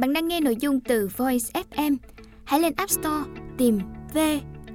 Bạn đang nghe nội dung từ Voice FM. Hãy lên App Store, tìm V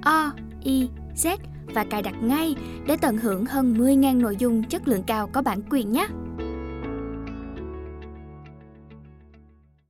O I Z và cài đặt ngay để tận hưởng hơn 10.000 nội dung chất lượng cao có bản quyền nhé.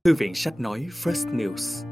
Thư viện sách nói First News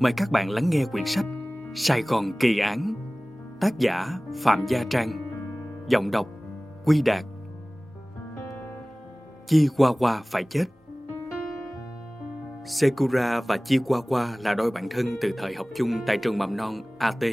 Mời các bạn lắng nghe quyển sách Sài Gòn kỳ án, Tác giả Phạm Gia Trang, Giọng đọc Quy Đạt Chi Qua Qua phải chết Sekura và Chi là đôi bạn thân từ thời học chung tại trường mầm non AT.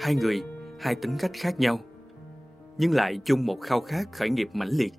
Hai người, hai tính cách khác nhau, nhưng lại chung một khao khát khởi nghiệp mãnh liệt.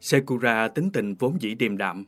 Sekura tính tình vốn dĩ điềm đạm,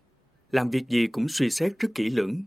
làm việc gì cũng suy xét rất kỹ lưỡng.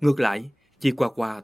Ngược lại, Chi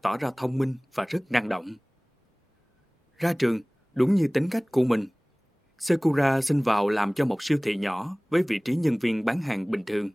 tỏ ra thông minh và rất năng động. Ra trường, đúng như tính cách của mình, Sekura xin vào làm cho một siêu thị nhỏ với vị trí nhân viên bán hàng bình thường.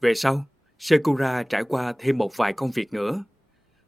Về sau, Sekura trải qua thêm một vài công việc nữa,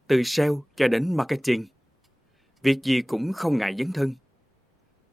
từ sale cho đến marketing. Việc gì cũng không ngại dấn thân.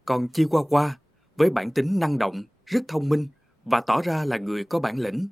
Còn Chi Qua Qua, với bản tính năng động, rất thông minh và tỏ ra là người có bản lĩnh.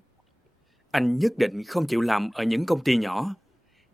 Anh nhất định không chịu làm ở những công ty nhỏ,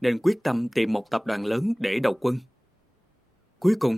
nên quyết tâm tìm một tập đoàn lớn để đầu quân. Cuối cùng,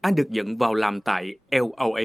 anh được dẫn vào làm tại LOA,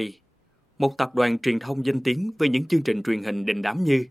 một tập đoàn truyền thông danh tiếng với những chương trình truyền hình đình đám như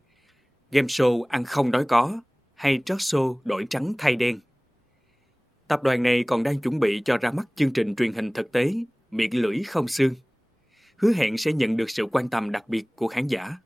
game show ăn không đói có hay trót show đổi trắng thay đen. Tập đoàn này còn đang chuẩn bị cho ra mắt chương trình truyền hình thực tế Miệng lưỡi không xương. Hứa hẹn sẽ nhận được sự quan tâm đặc biệt của khán giả.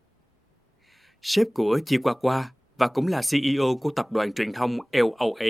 Sếp của Chi Qua Qua và cũng là CEO của tập đoàn truyền thông LOA.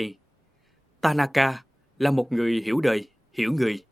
Tanaka là một người hiểu đời, hiểu người.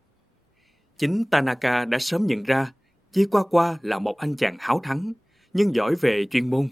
Chính Tanaka đã sớm nhận ra Chi Qua Qua là một anh chàng háo thắng, nhưng giỏi về chuyên môn.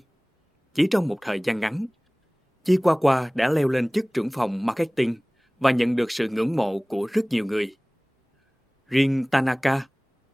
Chỉ trong một thời gian ngắn, Chi Qua Qua đã leo lên chức trưởng phòng marketing và nhận được sự ngưỡng mộ của rất nhiều người. Riêng Tanaka,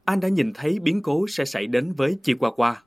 anh đã nhìn thấy biến cố sẽ xảy đến với Chi Qua Qua.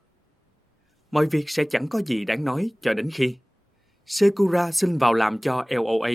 Mọi việc sẽ chẳng có gì đáng nói cho đến khi Sekura xin vào làm cho LOA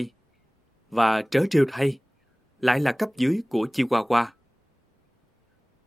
và trớ trêu thay, lại là cấp dưới của Chi Qua Qua.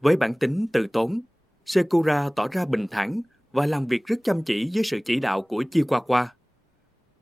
Với bản tính từ tốn, Sekura tỏ ra bình thản và làm việc rất chăm chỉ dưới sự chỉ đạo của Chi Qua Qua.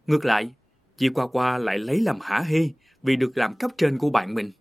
Ngược lại, Chi Qua Qua lại lấy làm hả hê vì được làm cấp trên của bạn mình.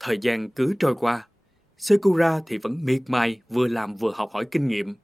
Thời gian cứ trôi qua, Sekura thì vẫn miệt mài vừa làm vừa học hỏi kinh nghiệm,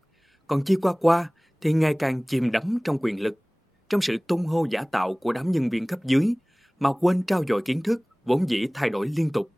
còn Chi Qua Qua thì ngày càng chìm đắm trong quyền lực, trong sự tung hô giả tạo của đám nhân viên cấp dưới mà quên trao dồi kiến thức vốn dĩ thay đổi liên tục.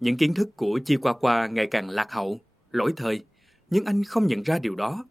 Những kiến thức của Chi Qua Qua ngày càng lạc hậu, lỗi thời, nhưng anh không nhận ra điều đó.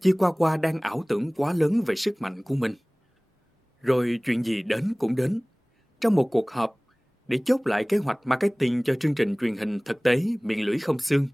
Chi Qua Qua đang ảo tưởng quá lớn về sức mạnh của mình. Rồi chuyện gì đến cũng đến. Trong một cuộc họp, để chốt lại kế hoạch marketing cho chương trình truyền hình thực tế Miệng Lưỡi Không Xương,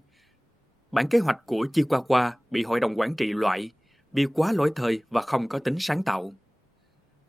bản kế hoạch của Chi Qua Qua bị hội đồng quản trị loại vì quá lỗi thời và không có tính sáng tạo.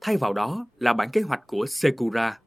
Thay vào đó là bản kế hoạch của Sekura,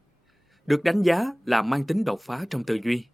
được đánh giá là mang tính đột phá trong tư duy.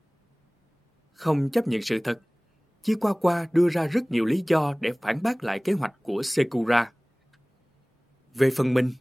Không chấp nhận sự thật, Chi Qua Qua đưa ra rất nhiều lý do để phản bác lại kế hoạch của Sekura. Về phần mình,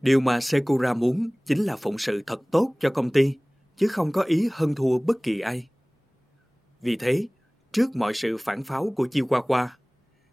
điều mà Sekura muốn chính là phụng sự thật tốt cho công ty, chứ không có ý hơn thua bất kỳ ai. Vì thế, trước mọi sự phản pháo của Chi Qua Qua,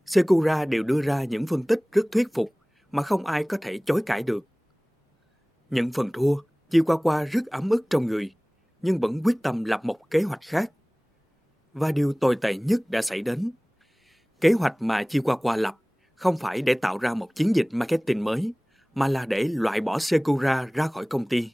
Sekura đều đưa ra những phân tích rất thuyết phục mà không ai có thể chối cãi được. Nhận phần thua, Chi Qua Qua rất ấm ức trong người, nhưng vẫn quyết tâm lập một kế hoạch khác và điều tồi tệ nhất đã xảy đến. Kế hoạch mà Chi Qua Qua lập không phải để tạo ra một chiến dịch marketing mới, mà là để loại bỏ Sekura ra khỏi công ty.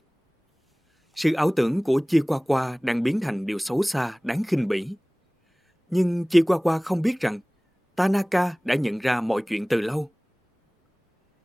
Sự ảo tưởng của Chi Qua Qua đang biến thành điều xấu xa, đáng khinh bỉ. Nhưng Chi Qua Qua không biết rằng Tanaka đã nhận ra mọi chuyện từ lâu.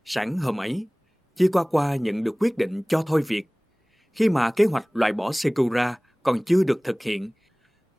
Sáng hôm ấy, Chi Qua Qua nhận được quyết định cho thôi việc. Khi mà kế hoạch loại bỏ Sekura còn chưa được thực hiện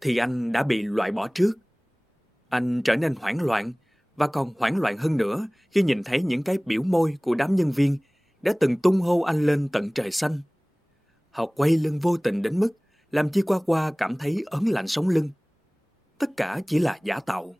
thì anh đã bị loại bỏ trước. Anh trở nên hoảng loạn và còn hoảng loạn hơn nữa khi nhìn thấy những cái biểu môi của đám nhân viên đã từng tung hô anh lên tận trời xanh. Họ quay lưng vô tình đến mức làm Chi Qua Qua cảm thấy ớn lạnh sống lưng. Tất cả chỉ là giả tạo.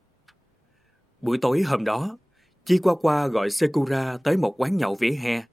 Buổi tối hôm đó, Chi Qua Qua gọi Sekura tới một quán nhậu vỉa hè.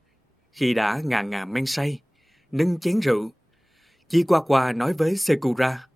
Khi đã ngà ngà men say, nâng chén rượu, Chi Qua Qua nói với Sekura.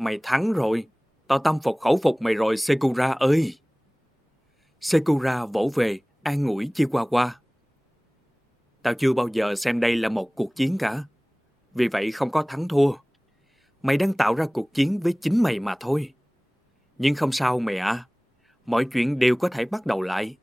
Mày thắng rồi. Tao tâm phục khẩu phục mày rồi Sekura ơi. Sekura vỗ về, an ủi Chihuahua. Tao chưa bao giờ xem đây là một cuộc chiến cả. Vì vậy không có thắng thua. Mày đang tạo ra cuộc chiến với chính mày mà thôi. Nhưng không sao mẹ ạ. Mọi chuyện đều có thể bắt đầu lại.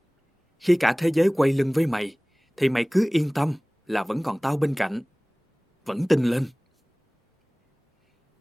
Khi cả thế giới quay lưng với mày, thì mày cứ yên tâm là vẫn còn tao bên cạnh. Vẫn tin lên.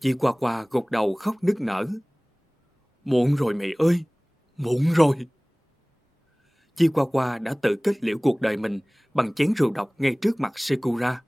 Chị qua qua gục đầu khóc nức nở. Muộn rồi mày ơi, muộn rồi. Chi Qua Qua đã tự kết liễu cuộc đời mình bằng chén rượu độc ngay trước mặt Sekura.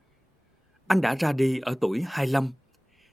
Anh đã ra đi ở tuổi 25.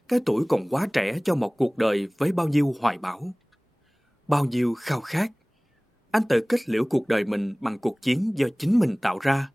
Cái tuổi còn quá trẻ cho một cuộc đời với bao nhiêu hoài bão. Bao nhiêu khao khát. Anh tự kết liễu cuộc đời mình bằng cuộc chiến do chính mình tạo ra.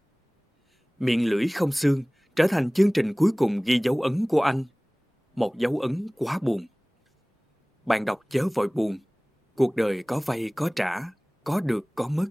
Miệng lưỡi không xương trở thành chương trình cuối cùng ghi dấu ấn của anh. Một dấu ấn quá buồn. Bạn đọc chớ vội buồn. Cuộc đời có vay có trả, có được có mất.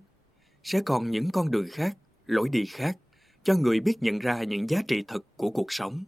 Sẽ còn những con đường khác, lối đi khác cho người biết nhận ra những giá trị thật của cuộc sống.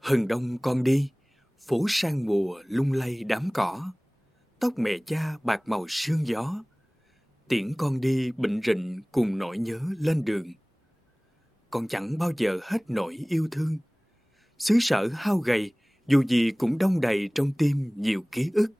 Hừng đông con đi, phố sang mùa lung lay đám cỏ. Tóc mẹ cha bạc màu sương gió. Tiễn con đi bệnh rịnh cùng nỗi nhớ lên đường. Con chẳng bao giờ hết nỗi yêu thương. Xứ sở hao gầy, dù gì cũng đông đầy trong tim nhiều ký ức.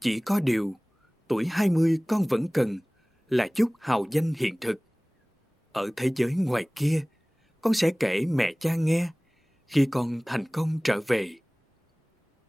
Chỉ có điều, tuổi 20 con vẫn cần là chút hào danh hiện thực. Ở thế giới ngoài kia, con sẽ kể mẹ cha nghe khi con thành công trở về.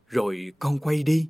Rồi con quay đi,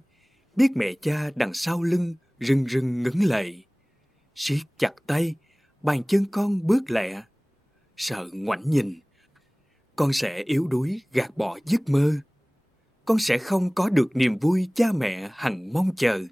biết mẹ cha đằng sau lưng rưng rưng ngấn lệ. siết chặt tay, bàn chân con bước lẹ. Sợ ngoảnh nhìn, con sẽ yếu đuối gạt bỏ giấc mơ. Con sẽ không có được niềm vui cha mẹ hằng mong chờ.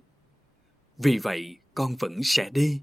Vì vậy, con vẫn sẽ đi.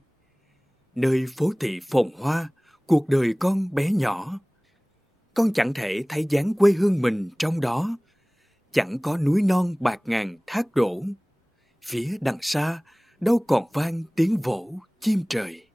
Nơi phố thị phồn hoa, cuộc đời con bé nhỏ. Con chẳng thể thấy dáng quê hương mình trong đó. Chẳng có núi non bạc ngàn thác đổ. Phía đằng xa, đâu còn vang tiếng vỗ chim trời.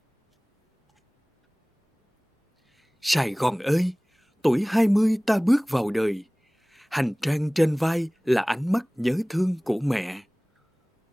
Sài Gòn ơi, tuổi hai mươi ta bước vào đời. Hành trang trên vai là ánh mắt nhớ thương của mẹ.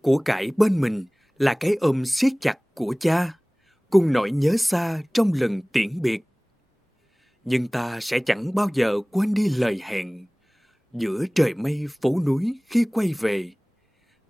Của cải bên mình là cái ôm siết chặt của cha, cùng nỗi nhớ xa trong lần tiễn biệt. Nhưng ta sẽ chẳng bao giờ quên đi lời hẹn. Giữa trời mây phố núi khi quay về,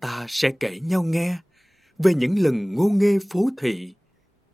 ta sẽ kể nhau nghe về những lần ngô nghê phố thị,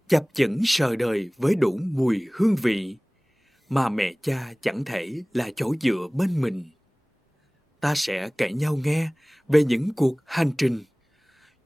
chập chững sờ đời với đủ mùi hương vị, mà mẹ cha chẳng thể là chỗ dựa bên mình. Ta sẽ kể nhau nghe về những cuộc hành trình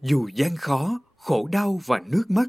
dù gian khó, khổ đau và nước mắt,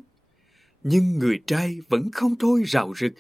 nhưng người trai vẫn không thôi rào rực,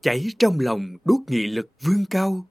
chảy trong lòng đốt nghị lực vươn cao.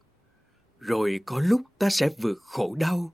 Rồi có lúc ta sẽ vượt khổ đau,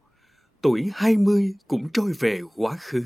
tuổi hai mươi cũng trôi về quá khứ.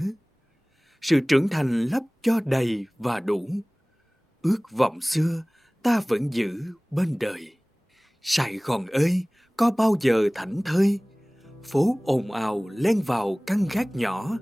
Sự trưởng thành lấp cho đầy và đủ. Ước vọng xưa ta vẫn giữ bên đời. Sài Gòn ơi, có bao giờ thảnh thơi? Phố ồn ào len vào căn gác nhỏ,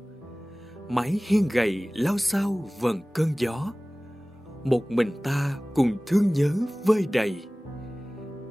mái hiên gầy lao sao vần cơn gió một mình ta cùng thương nhớ vơi đầy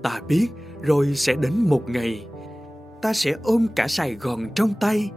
ta biết rồi sẽ đến một ngày ta sẽ ôm cả sài gòn trong tay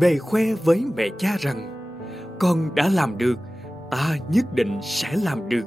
về khoe với mẹ cha rằng con đã làm được ta nhất định sẽ làm được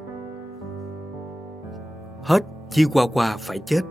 hết chi qua qua phải chết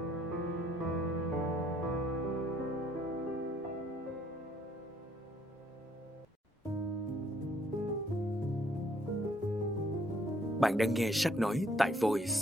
Bạn đang nghe sách nói tại Voice,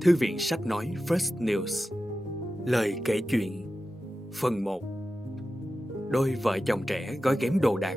thư viện sách nói First News. Lời kể chuyện Phần 1 Đôi vợ chồng trẻ gói ghém đồ đạc,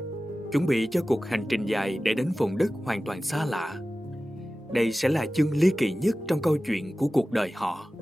chuẩn bị cho cuộc hành trình dài để đến vùng đất hoàn toàn xa lạ. Đây sẽ là chương ly kỳ nhất trong câu chuyện của cuộc đời họ.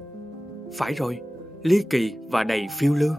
Phải rồi, ly kỳ và đầy phiêu lưu.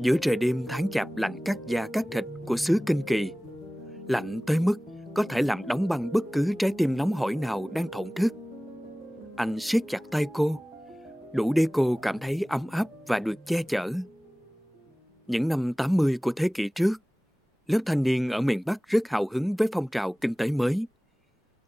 Giữa trời đêm tháng chạp lạnh cắt da cắt thịt của xứ Kinh Kỳ, lạnh tới mức có thể làm đóng băng bất cứ trái tim nóng hổi nào đang thổn thức. Anh siết chặt tay cô, đủ để cô cảm thấy ấm áp và được che chở. Những năm 80 của thế kỷ trước, lớp thanh niên ở miền Bắc rất hào hứng với phong trào kinh tế mới.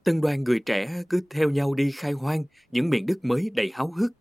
Tân đoàn người trẻ cứ theo nhau đi khai hoang những miền đất mới đầy háo hức.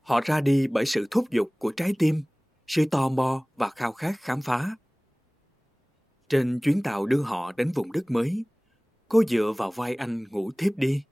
Họ ra đi bởi sự thúc giục của trái tim, sự tò mò và khao khát khám phá. Trên chuyến tàu đưa họ đến vùng đất mới, cô dựa vào vai anh ngủ thiếp đi.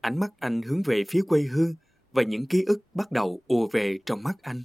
Ánh mắt anh hướng về phía quê hương và những ký ức bắt đầu ùa về trong mắt anh.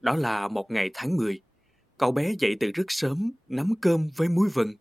Đó là một ngày tháng 10. Cậu bé dậy từ rất sớm, nắm cơm với muối vừng.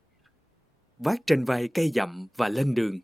Vác trên vai cây dặm và lên đường.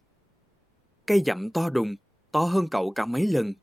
Cây dặm to đùng, to hơn cậu cả mấy lần.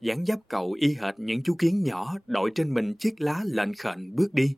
dáng dấp cậu y hệt những chú kiến nhỏ đội trên mình chiếc lá lệnh khệnh bước đi.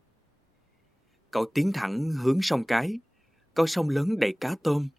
Cậu tiến thẳng hướng sông cái, con sông lớn đầy cá tôm.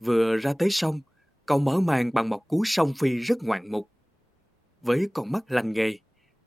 Vừa ra tới sông, cậu mở màn bằng một cú sông phi rất ngoạn mục. Với con mắt lành nghề,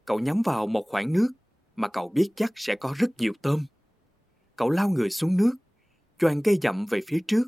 cậu nhắm vào một khoảng nước mà cậu biết chắc sẽ có rất nhiều tôm. Cậu lao người xuống nước, choàng cây dặm về phía trước,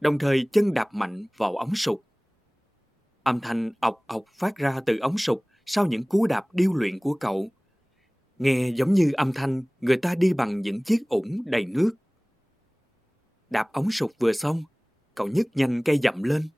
đồng thời chân đạp mạnh vào ống sụp. Âm thanh ọc ọc phát ra từ ống sụp sau những cú đạp điêu luyện của cậu. Nghe giống như âm thanh người ta đi bằng những chiếc ủng đầy nước. Đạp ống sụp vừa xong, cậu nhấc nhanh cây dặm lên.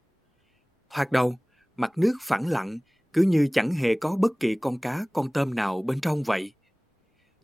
Hoạt đầu, mặt nước phẳng lặng, cứ như chẳng hề có bất kỳ con cá, con tôm nào bên trong vậy.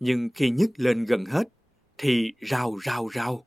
Nhưng khi nhấc lên gần hết, thì rào rào rào.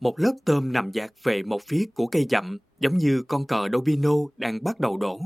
Một lớp tôm nằm dạt về một phía của cây dặm, giống như con cờ domino đang bắt đầu đổ.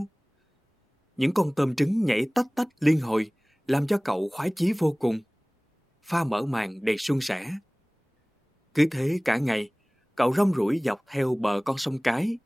Những con tôm trứng nhảy tách tách liên hồi, làm cho cậu khoái chí vô cùng. Pha mở màn đầy suôn sẻ. Cứ thế cả ngày, cậu rong ruổi dọc theo bờ con sông Cái.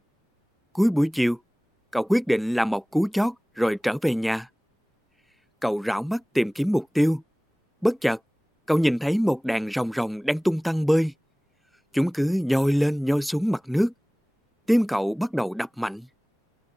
Cuối buổi chiều, cậu quyết định làm một cú chót rồi trở về nhà. Cậu rảo mắt tìm kiếm mục tiêu. Bất chợt, cậu nhìn thấy một đàn rồng rồng đang tung tăng bơi. Chúng cứ nhoi lên nhoi xuống mặt nước. Tim cậu bắt đầu đập mạnh.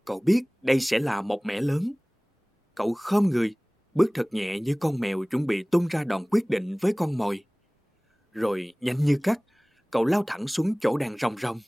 Cậu biết đây sẽ là một mẻ lớn. Cậu khom người, bước thật nhẹ như con mèo chuẩn bị tung ra đòn quyết định với con mồi. Rồi nhanh như cắt, cậu lao thẳng xuống chỗ đàn rồng rồng.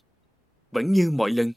Vẫn như mọi lần,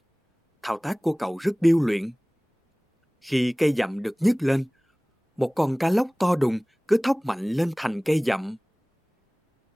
thao tác của cậu rất điêu luyện. Khi cây dặm được nhấc lên, một con cá lóc to đùng cứ thốc mạnh lên thành cây dặm.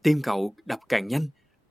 Tim cậu đập càng nhanh,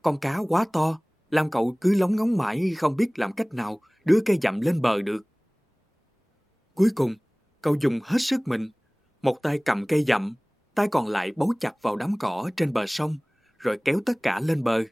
con cá quá to, làm cậu cứ lóng ngóng mãi không biết làm cách nào đưa cây dặm lên bờ được. Cuối cùng, cậu dùng hết sức mình, một tay cầm cây dặm, tay còn lại bấu chặt vào đám cỏ trên bờ sông, rồi kéo tất cả lên bờ.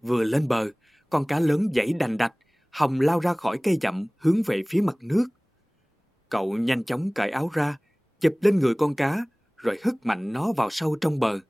Vừa lên bờ, con cá lớn dãy đành đạch, hồng lao ra khỏi cây dặm hướng về phía mặt nước. Cậu nhanh chóng cởi áo ra, chụp lên người con cá, rồi hất mạnh nó vào sâu trong bờ.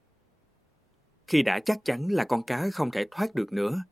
Khi đã chắc chắn là con cá không thể thoát được nữa,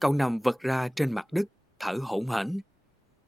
cậu nằm vật ra trên mặt đất, thở hổn hển.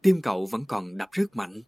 Tim cậu vẫn còn đập rất mạnh.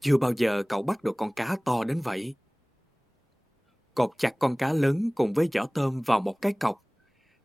Chưa bao giờ cậu bắt được con cá to đến vậy. Cột chặt con cá lớn cùng với giỏ tôm vào một cái cọc.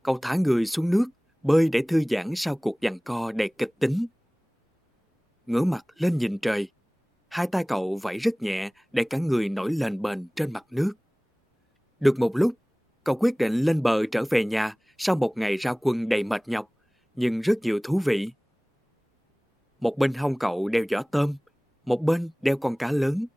Cậu thả người xuống nước, bơi để thư giãn sau cuộc giằng co đầy kịch tính. Ngửa mặt lên nhìn trời, hai tay cậu vẫy rất nhẹ để cả người nổi lên bền trên mặt nước. Được một lúc, cậu quyết định lên bờ trở về nhà sau một ngày ra quân đầy mệt nhọc, nhưng rất nhiều thú vị. Một bên hông cậu đeo giỏ tôm, một bên đeo con cá lớn.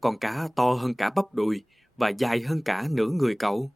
Con cá to hơn cả bắp đùi và dài hơn cả nửa người cậu.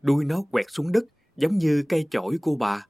Đuôi nó quẹt xuống đất giống như cây chổi của bà.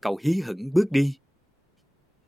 Cậu hí hửng bước đi.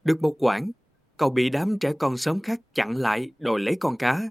Được một quãng, cậu bị đám trẻ con sớm khác chặn lại đòi lấy con cá.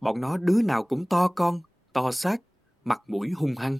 Bọn nó đứa nào cũng to con, to xác, mặt mũi hung hăng.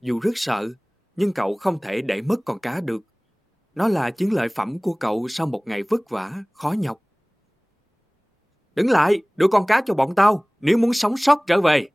Dù rất sợ, nhưng cậu không thể để mất con cá được. Nó là chiến lợi phẩm của cậu sau một ngày vất vả, khó nhọc. Đứng lại, đưa con cá cho bọn tao, nếu muốn sống sót trở về.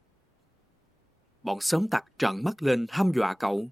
Bọn sớm tặc trợn mắt lên hăm dọa cậu.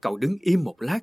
Cậu đứng im một lát,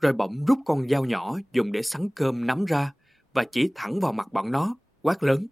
rồi bỗng rút con dao nhỏ dùng để sắn cơm nắm ra và chỉ thẳng vào mặt bọn nó, quát lớn.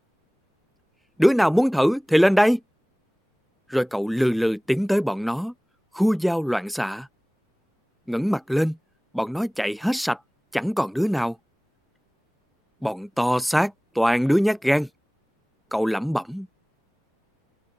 Đứa nào muốn thử thì lên đây. Rồi cậu lừ lừ tiến tới bọn nó, khu dao loạn xạ. ngẩng mặt lên, bọn nó chạy hết sạch, chẳng còn đứa nào. Bọn to xác, toàn đứa nhát gan. Cậu lẩm bẩm.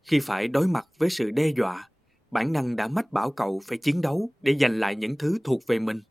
Khi phải đối mặt với sự đe dọa, bản năng đã mách bảo cậu phải chiến đấu để giành lại những thứ thuộc về mình.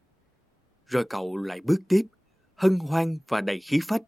Rồi cậu lại bước tiếp, hân hoan và đầy khí phách.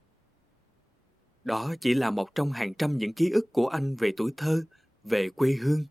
Đó chỉ là một trong hàng trăm những ký ức của anh về tuổi thơ, về quê hương.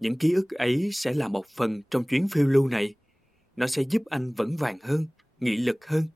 Những ký ức ấy sẽ là một phần trong chuyến phiêu lưu này. Nó sẽ giúp anh vững vàng hơn, nghị lực hơn.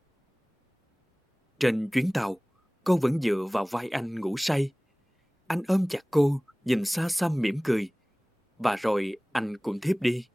Trên chuyến tàu, cô vẫn dựa vào vai anh ngủ say. Anh ôm chặt cô, nhìn xa xăm mỉm cười. và rồi anh cũng thiếp đi.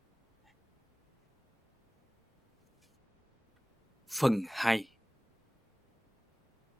Phần 2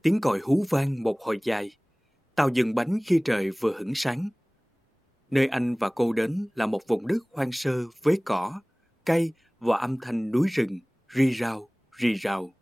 Tiếng còi hú vang một hồi dài. Tàu dừng bánh khi trời vừa hửng sáng. Nơi anh và cô đến là một vùng đất hoang sơ với cỏ, cây và âm thanh núi rừng, ri rào, ri rào.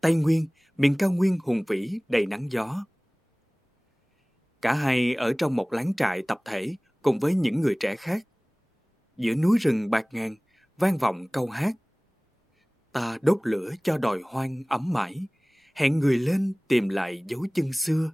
Tây Nguyên, miền cao nguyên hùng vĩ đầy nắng gió. Cả hai ở trong một láng trại tập thể cùng với những người trẻ khác. Giữa núi rừng bạc ngàn, vang vọng câu hát. Ta đốt lửa cho đòi hoang ấm mãi, hẹn người lên tìm lại dấu chân xưa.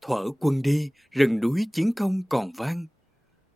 Thuở quân đi, rừng núi chiến công còn vang.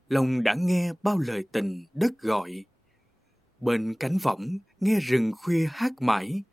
Lòng đã nghe bao lời tình đất gọi. Bên cánh võng, nghe rừng khuya hát mãi.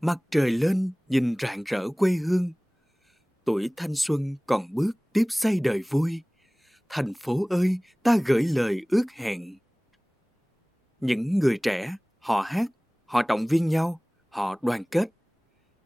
Mặt trời lên, nhìn rạng rỡ quê hương. Tuổi thanh xuân còn bước tiếp xây đời vui. Thành phố ơi, ta gửi lời ước hẹn. Những người trẻ, họ hát, họ động viên nhau, họ đoàn kết.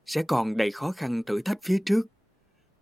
Sẽ còn đầy khó khăn thử thách phía trước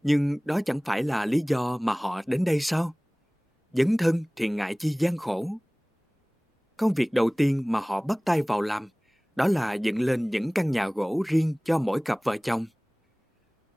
nhưng đó chẳng phải là lý do mà họ đến đây sao? Dấn thân thì ngại chi gian khổ. Công việc đầu tiên mà họ bắt tay vào làm đó là dựng lên những căn nhà gỗ riêng cho mỗi cặp vợ chồng.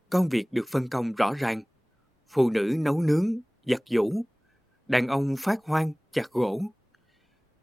Công việc được phân công rõ ràng. Phụ nữ nấu nướng, giặt giũ, đàn ông phát hoang, chặt gỗ.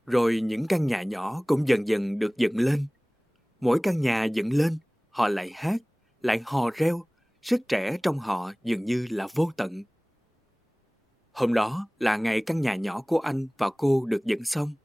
Rồi những căn nhà nhỏ cũng dần dần được dựng lên. Mỗi căn nhà dựng lên, họ lại hát, lại hò reo, sức trẻ trong họ dường như là vô tận. Hôm đó là ngày căn nhà nhỏ của anh và cô được dựng xong.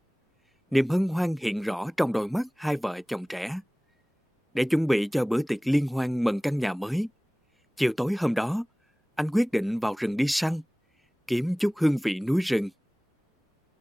Niềm hân hoan hiện rõ trong đôi mắt hai vợ chồng trẻ. Để chuẩn bị cho bữa tiệc liên hoan mừng căn nhà mới, chiều tối hôm đó, anh quyết định vào rừng đi săn, kiếm chút hương vị núi rừng.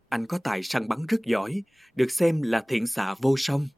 Anh có tài săn bắn rất giỏi, được xem là thiện xạ vô song.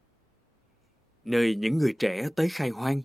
Nơi những người trẻ tới khai hoang,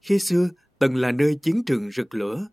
khi xưa từng là nơi chiến trường rực lửa.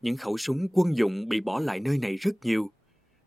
Những khẩu súng quân dụng bị bỏ lại nơi này rất nhiều,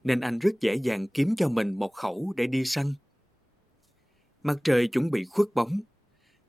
nên anh rất dễ dàng kiếm cho mình một khẩu để đi săn. Mặt trời chuẩn bị khuất bóng.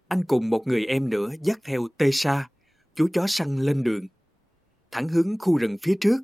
Anh cùng một người em nữa dắt theo Tê Sa, chú chó săn lên đường. Thẳng hướng khu rừng phía trước.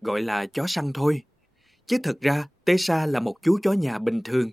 Gọi là chó săn thôi. Chứ thật ra Tê Sa là một chú chó nhà bình thường.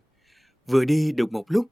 Vừa đi được một lúc,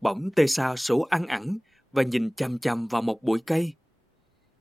bỗng Tê Sa sổ ăn ẳng và nhìn chăm chăm vào một bụi cây.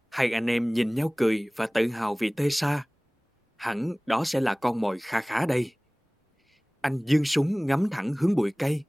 Hai anh em nhìn nhau cười và tự hào vì tê sa. Hẳn đó sẽ là con mồi kha khá đây. Anh dương súng ngắm thẳng hướng bụi cây.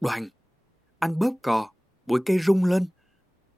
Đoàn, anh bóp cò, bụi cây rung lên.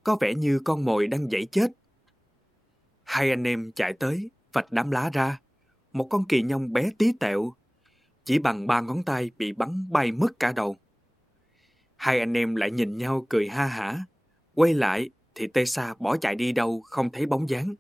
Có vẻ như con mồi đang dãy chết. Hai anh em chạy tới, vạch đám lá ra. Một con kỳ nhông bé tí tẹo. Chỉ bằng ba ngón tay bị bắn bay mất cả đầu. Hai anh em lại nhìn nhau cười ha hả. Quay lại thì Tê Sa bỏ chạy đi đâu không thấy bóng dáng.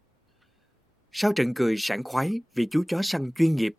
Sau trận cười sảng khoái vì chú chó săn chuyên nghiệp,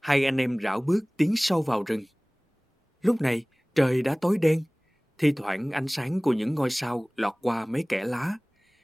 hai anh em rảo bước tiến sâu vào rừng. Lúc này, trời đã tối đen, thi thoảng ánh sáng của những ngôi sao lọt qua mấy kẽ lá,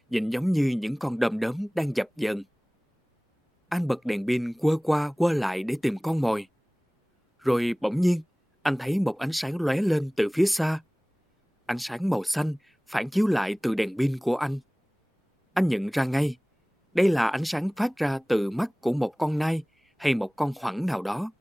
nhìn giống như những con đom đóm đang dập dần. Anh bật đèn pin quơ qua quơ lại để tìm con mồi. Rồi bỗng nhiên, anh thấy một ánh sáng lóe lên từ phía xa. Ánh sáng màu xanh phản chiếu lại từ đèn pin của anh. Anh nhận ra ngay, đây là ánh sáng phát ra từ mắt của một con nai hay một con hoẳng nào đó.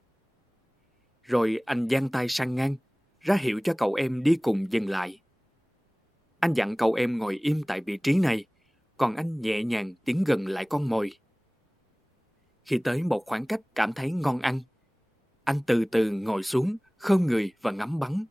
Rồi anh giang tay sang ngang, ra hiệu cho cậu em đi cùng dừng lại. Anh dặn cậu em ngồi im tại vị trí này, còn anh nhẹ nhàng tiến gần lại con mồi. Khi tới một khoảng cách cảm thấy ngon ăn, anh từ từ ngồi xuống, khom người và ngắm bắn.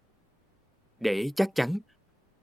Để chắc chắn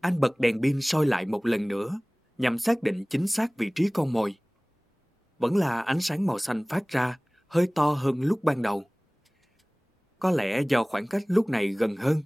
anh bật đèn pin soi lại một lần nữa, nhằm xác định chính xác vị trí con mồi. Vẫn là ánh sáng màu xanh phát ra, hơi to hơn lúc ban đầu. Có lẽ do khoảng cách lúc này gần hơn,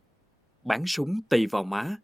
Bắn súng tì vào má.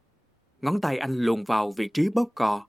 Ngón tay anh luồn vào vị trí bóp cò,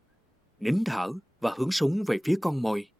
nín thở và hướng súng về phía con mồi.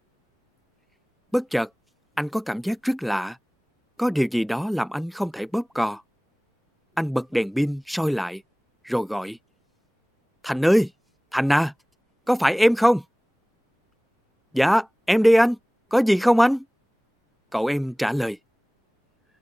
Bất chợt, anh có cảm giác rất lạ. Có điều gì đó làm anh không thể bóp cò. Anh bật đèn pin soi lại, rồi gọi. Thành ơi, Thành à, có phải em không? Dạ, em đi anh, có gì không anh? Cậu em trả lời.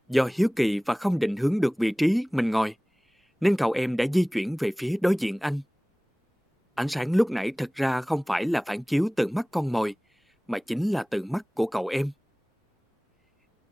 Do hiếu kỳ và không định hướng được vị trí mình ngồi, nên cậu em đã di chuyển về phía đối diện anh. Ánh sáng lúc nãy thật ra không phải là phản chiếu từ mắt con mồi, mà chính là từ mắt của cậu em.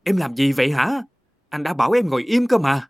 Em làm gì vậy hả? anh đã bảo em ngồi im cơ mà.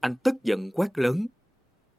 Anh tức giận quát lớn.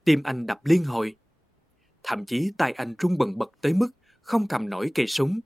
Tim anh đập liên hồi. Thậm chí tay anh run bần bật tới mức không cầm nổi cây súng.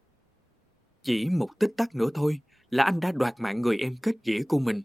Chỉ một tích tắc nữa thôi là anh đã đoạt mạng người em kết nghĩa của mình.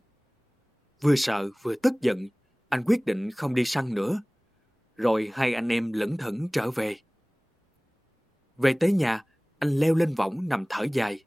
Vừa sợ vừa tức giận, anh quyết định không đi săn nữa. Rồi hai anh em lẩn thẩn trở về. Về tới nhà, anh leo lên võng nằm thở dài.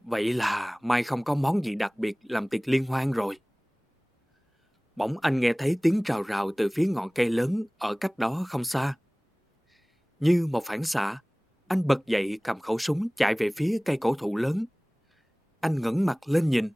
Vậy là mai không có món gì đặc biệt làm tiệc liên hoan rồi. Bỗng anh nghe thấy tiếng rào rào từ phía ngọn cây lớn ở cách đó không xa. Như một phản xạ, anh bật dậy cầm khẩu súng chạy về phía cây cổ thụ lớn. Anh ngẩng mặt lên nhìn.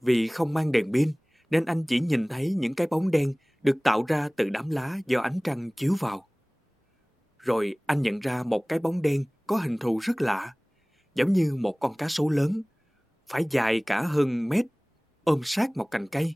Vì không mang đèn pin nên anh chỉ nhìn thấy những cái bóng đen được tạo ra từ đám lá do ánh trăng chiếu vào. Rồi anh nhận ra một cái bóng đen có hình thù rất lạ, giống như một con cá sấu lớn, phải dài cả hơn mét, ôm sát một cành cây.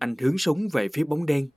Anh hướng súng về phía bóng đen.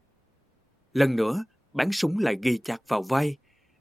Lần nữa, bắn súng lại ghi chặt vào vai,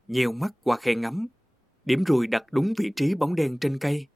Nhiều mắt qua khe ngắm, điểm rùi đặt đúng vị trí bóng đen trên cây.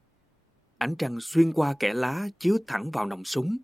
Ánh trăng xuyên qua kẽ lá chiếu thẳng vào nòng súng,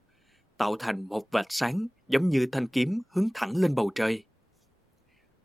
tạo thành một vạch sáng giống như thanh kiếm hướng thẳng lên bầu trời.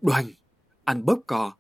Đoàn, anh bóp cò,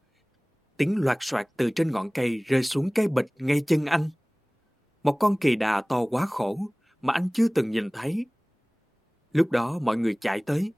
tiếng loạt soạt từ trên ngọn cây rơi xuống cái bịch ngay chân anh. Một con kỳ đà to quá khổ mà anh chưa từng nhìn thấy. Lúc đó mọi người chạy tới,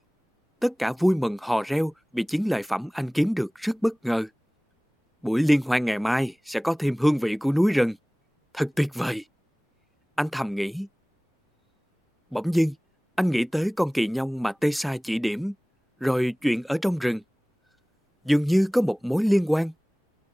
tất cả vui mừng hò reo vì chiến lợi phẩm anh kiếm được rất bất ngờ. Buổi liên hoan ngày mai sẽ có thêm hương vị của núi rừng. Thật tuyệt vời. Anh thầm nghĩ. Bỗng dưng, anh nghĩ tới con kỳ nhông mà Tê Sa chỉ điểm, rồi chuyện ở trong rừng. Dường như có một mối liên quan.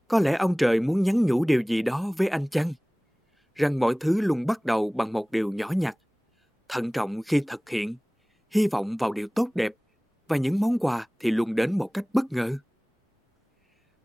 Có lẽ ông trời muốn nhắn nhủ điều gì đó với anh chăng? Rằng mọi thứ luôn bắt đầu bằng một điều nhỏ nhặt, thận trọng khi thực hiện, hy vọng vào điều tốt đẹp, và những món quà thì luôn đến một cách bất ngờ.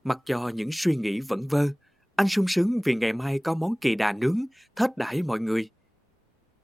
Mặc cho những suy nghĩ vẫn vơ, anh sung sướng vì ngày mai có món kỳ đà nướng, thết đãi mọi người.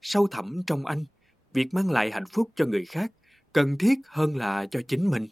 Sâu thẳm trong anh, việc mang lại hạnh phúc cho người khác cần thiết hơn là cho chính mình.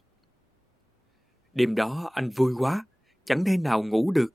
Đêm đó anh vui quá, chẳng thể nào ngủ được.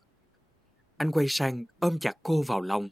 Anh quay sang ôm chặt cô vào lòng.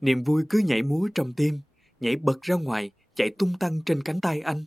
Niềm vui cứ nhảy múa trong tim, nhảy bật ra ngoài, chạy tung tăng trên cánh tay anh,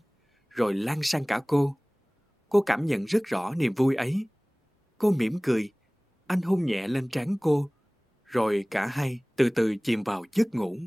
rồi lan sang cả cô. Cô cảm nhận rất rõ niềm vui ấy. Cô mỉm cười, anh hôn nhẹ lên trán cô, rồi cả hai từ từ chìm vào giấc ngủ.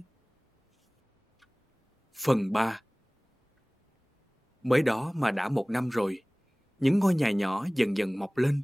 Phần 3 Mới đó mà đã một năm rồi, những ngôi nhà nhỏ dần dần mọc lên.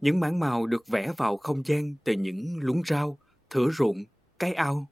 Những mảng màu được vẽ vào không gian từ những luống rau, thửa ruộng, cái ao.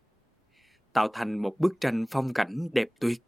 Tạo thành một bức tranh phong cảnh đẹp tuyệt.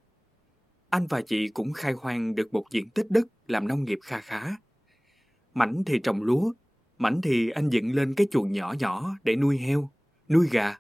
Anh và chị cũng khai hoang được một diện tích đất làm nông nghiệp kha khá. Mảnh thì trồng lúa, mảnh thì anh dựng lên cái chuồng nhỏ nhỏ để nuôi heo, nuôi gà.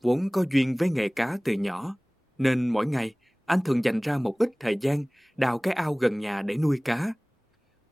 Vốn có duyên với nghề cá từ nhỏ, nên mỗi ngày anh thường dành ra một ít thời gian đào cái ao gần nhà để nuôi cá.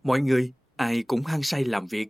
Mọi người, ai cũng hăng say làm việc.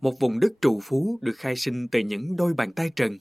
Một vùng đất trù phú được khai sinh từ những đôi bàn tay trần.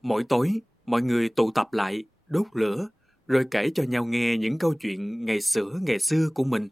Mỗi tối, mọi người tụ tập lại, đốt lửa, rồi kể cho nhau nghe những câu chuyện ngày xưa ngày xưa của mình.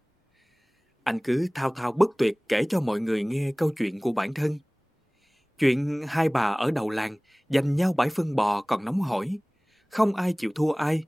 Anh cứ thao thao bất tuyệt kể cho mọi người nghe câu chuyện của bản thân. Chuyện hai bà ở đầu làng giành nhau bãi phân bò còn nóng hổi. Không ai chịu thua ai.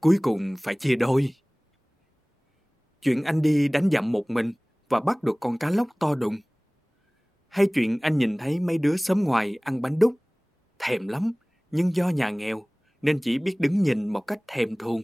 Cuối cùng phải chia đôi. Chuyện anh đi đánh dặm một mình và bắt được con cá lóc to đùng. Hay chuyện anh nhìn thấy mấy đứa sớm ngoài ăn bánh đúc. Thèm lắm, nhưng do nhà nghèo nên chỉ biết đứng nhìn một cách thèm thuồng.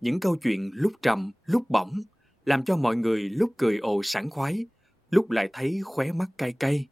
Những câu chuyện lúc trầm, lúc bỏng làm cho mọi người lúc cười ồ sảng khoái, lúc lại thấy khóe mắt cay cay.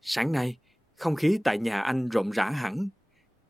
Sáng nay, không khí tại nhà anh rộn rã hẳn.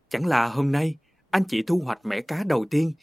Chẳng là hôm nay anh chỉ thu hoạch mẻ cá đầu tiên,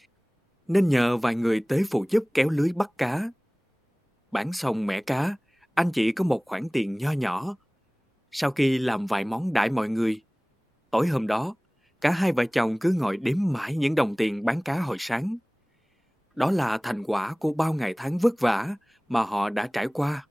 nên nhờ vài người tới phụ giúp kéo lưới bắt cá. Bán xong mẻ cá, anh chỉ có một khoản tiền nho nhỏ. Sau khi làm vài món đãi mọi người, tối hôm đó, cả hai vợ chồng cứ ngồi đếm mãi những đồng tiền bán cá hồi sáng. Đó là thành quả của bao ngày tháng vất vả mà họ đã trải qua.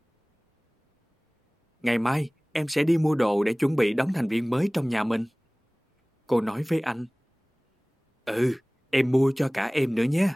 Ngày mai, em sẽ đi mua đồ để chuẩn bị đóng thành viên mới trong nhà mình. Cô nói với anh. Ừ, em mua cho cả em nữa nhé.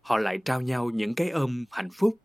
Họ lại trao nhau những cái ôm hạnh phúc.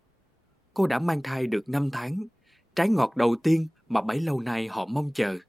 Cô đã mang thai được 5 tháng, trái ngọt đầu tiên mà bấy lâu nay họ mong chờ.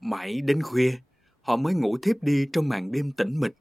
Mãi đến khuya, họ mới ngủ thiếp đi trong màn đêm tĩnh mịch.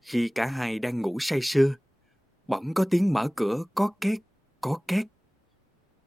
Khi cả hai đang ngủ say sưa, bỗng có tiếng mở cửa có két, có két.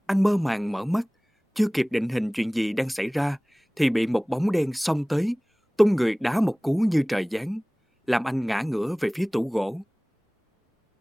Anh mơ màng mở mắt, chưa kịp định hình chuyện gì đang xảy ra, thì bị một bóng đen xông tới, tung người đá một cú như trời giáng, làm anh ngã ngửa về phía tủ gỗ.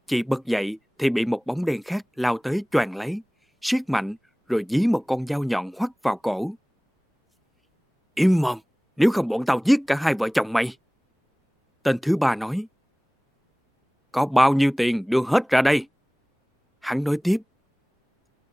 Chị bật dậy thì bị một bóng đen khác lao tới choàng lấy, siết mạnh rồi dí một con dao nhọn hoắt vào cổ. Im mồm, nếu không bọn tao giết cả hai vợ chồng mày. Tên thứ ba nói. Có bao nhiêu tiền đưa hết ra đây? Hắn nói tiếp.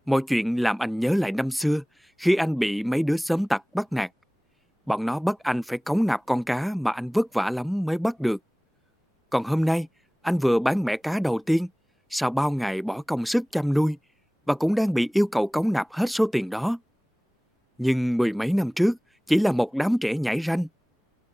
Mọi chuyện làm anh nhớ lại năm xưa khi anh bị mấy đứa sớm tặc bắt nạt. Bọn nó bắt anh phải cống nạp con cá mà anh vất vả lắm mới bắt được. Còn hôm nay, anh vừa bán mẻ cá đầu tiên, sau bao ngày bỏ công sức chăm nuôi và cũng đang bị yêu cầu cống nạp hết số tiền đó. Nhưng mười mấy năm trước, chỉ là một đám trẻ nhảy ranh.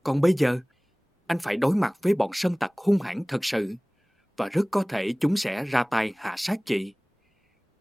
Còn bây giờ, anh phải đối mặt với bọn sân tặc hung hãn thật sự và rất có thể chúng sẽ ra tay hạ sát chị.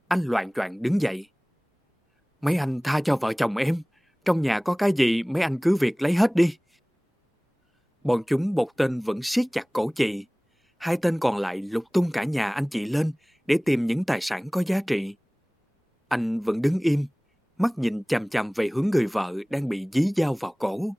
Anh loạn choạng đứng dậy. Mấy anh tha cho vợ chồng em. Trong nhà có cái gì mấy anh cứ việc lấy hết đi. Bọn chúng một tên vẫn siết chặt cổ chị. Hai tên còn lại lục tung cả nhà anh chị lên để tìm những tài sản có giá trị. Anh vẫn đứng im, mắt nhìn chằm chằm về hướng người vợ đang bị dí dao vào cổ.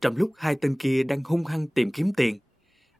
Trong lúc hai tên kia đang hung hăng tìm kiếm tiền,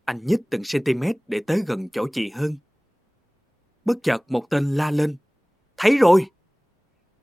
anh nhích từng cm để tới gần chỗ chị hơn. Bất chợt một tên la lên. Thấy rồi!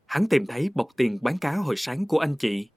Hắn tìm thấy bọc tiền bán cá hồi sáng của anh chị.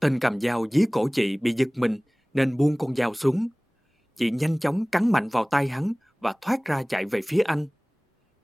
Tên cầm dao dí cổ chị bị giật mình nên buông con dao xuống. Chị nhanh chóng cắn mạnh vào tay hắn và thoát ra chạy về phía anh.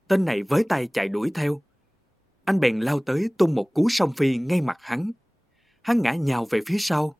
Tên này với tay chạy đuổi theo. Anh bèn lao tới tung một cú song phi ngay mặt hắn. Hắn ngã nhào về phía sau.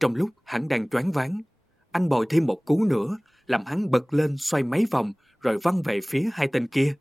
Trong lúc hắn đang choáng váng, anh bồi thêm một cú nữa, làm hắn bật lên xoay mấy vòng rồi văng về phía hai tên kia.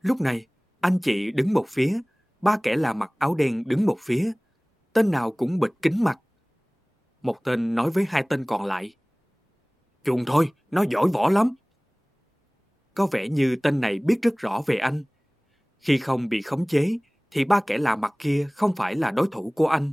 Lúc này, anh chị đứng một phía, ba kẻ là mặc áo đen đứng một phía. Tên nào cũng bịt kính mặt. Một tên nói với hai tên còn lại. Chuồng thôi, nó giỏi võ lắm. Có vẻ như tên này biết rất rõ về anh. Khi không bị khống chế, thì ba kẻ lạ mặt kia không phải là đối thủ của anh.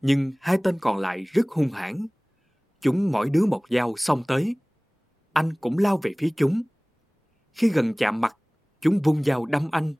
Nhưng hai tên còn lại rất hung hãn. Chúng mỗi đứa một dao xông tới. Anh cũng lao về phía chúng. Khi gần chạm mặt, chúng vung dao đâm anh.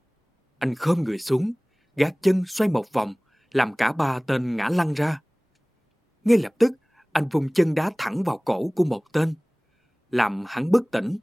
Anh khom người xuống, gác chân xoay một vòng, làm cả ba tên ngã lăn ra. Ngay lập tức, anh vung chân đá thẳng vào cổ của một tên, làm hắn bất tỉnh.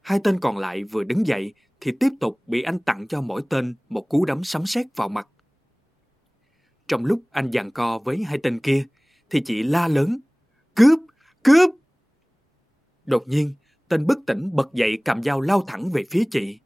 Hai tên còn lại vừa đứng dậy thì tiếp tục bị anh tặng cho mỗi tên một cú đấm sấm sét vào mặt. Trong lúc anh giằng co với hai tên kia, thì chị la lớn, cướp, cướp. Đột nhiên, tên bất tỉnh bật dậy cầm dao lao thẳng về phía chị.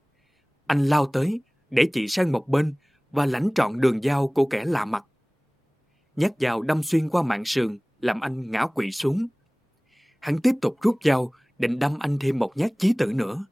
Anh lao tới, để chị sang một bên và lãnh trọn đường dao của kẻ lạ mặt. Nhát dao đâm xuyên qua mạng sườn, làm anh ngã quỵ xuống. Hắn tiếp tục rút dao, định đâm anh thêm một nhát chí tử nữa.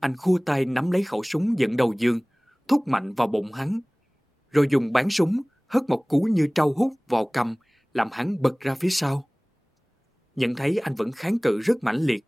Anh khua tay nắm lấy khẩu súng dẫn đầu dương thúc mạnh vào bụng hắn, rồi dùng bán súng hất một cú như trâu hút vào cầm, làm hắn bật ra phía sau. Nhận thấy anh vẫn kháng cự rất mãnh liệt,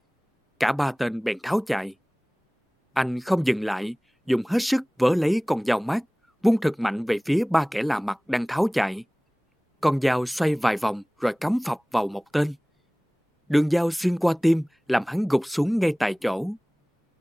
cả ba tên bèn tháo chạy. Anh không dừng lại, dùng hết sức vỡ lấy con dao mát, vung thật mạnh về phía ba kẻ lạ mặt đang tháo chạy. Con dao xoay vài vòng rồi cắm phập vào một tên. Đường dao xuyên qua tim làm hắn gục xuống ngay tại chỗ.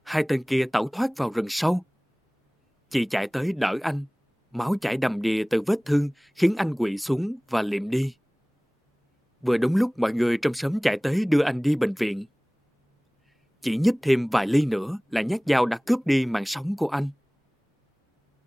Hai tên kia tẩu thoát vào rừng sâu. Chị chạy tới đỡ anh. Máu chảy đầm đìa từ vết thương khiến anh quỵ xuống và liệm đi. Vừa đúng lúc mọi người trong xóm chạy tới đưa anh đi bệnh viện. Chỉ nhích thêm vài ly nữa là nhát dao đã cướp đi mạng sống của anh.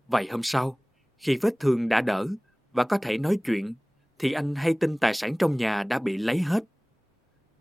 Vài hôm sau, khi vết thương đã đỡ và có thể nói chuyện, thì anh hay tin tài sản trong nhà đã bị lấy hết.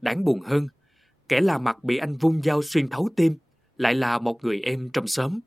Đáng buồn hơn, kẻ là mặt bị anh vung dao xuyên thấu tim lại là một người em trong xóm.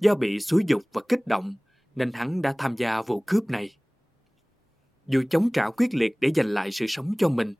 Do bị xúi dục và kích động nên hắn đã tham gia vụ cướp này. Dù chống trả quyết liệt để giành lại sự sống cho mình,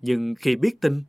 nhưng khi biết tin,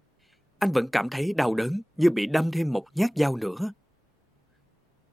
anh vẫn cảm thấy đau đớn như bị đâm thêm một nhát dao nữa.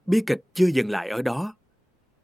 Bi kịch chưa dừng lại ở đó.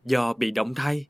Do bị động thai,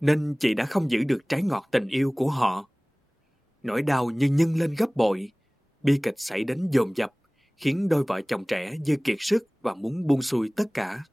nên chị đã không giữ được trái ngọt tình yêu của họ. Nỗi đau như nhân lên gấp bội, bi kịch xảy đến dồn dập, khiến đôi vợ chồng trẻ như kiệt sức và muốn buông xuôi tất cả.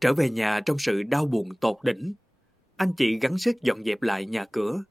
Trở về nhà trong sự đau buồn tột đỉnh, anh chị gắng sức dọn dẹp lại nhà cửa.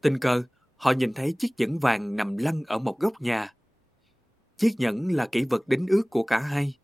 Tình cờ, họ nhìn thấy chiếc nhẫn vàng nằm lăn ở một góc nhà. Chiếc nhẫn là kỷ vật đính ước của cả hai.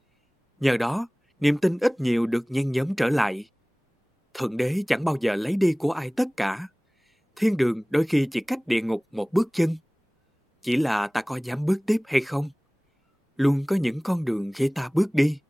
Nhờ đó, niềm tin ít nhiều được nhen nhóm trở lại. Thượng đế chẳng bao giờ lấy đi của ai tất cả. Thiên đường đôi khi chỉ cách địa ngục một bước chân. Chỉ là ta có dám bước tiếp hay không? Luôn có những con đường khi ta bước đi.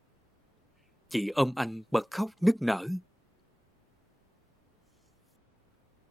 Chị ôm anh bật khóc nức nở.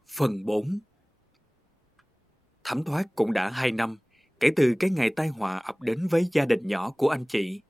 Phần 4 Thẩm thoát cũng đã hai năm kể từ cái ngày tai họa ập đến với gia đình nhỏ của anh chị.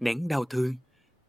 Nén đau thương,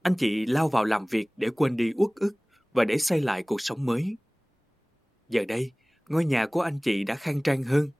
anh chị lao vào làm việc để quên đi uất ức và để xây lại cuộc sống mới. Giờ đây, ngôi nhà của anh chị đã khang trang hơn.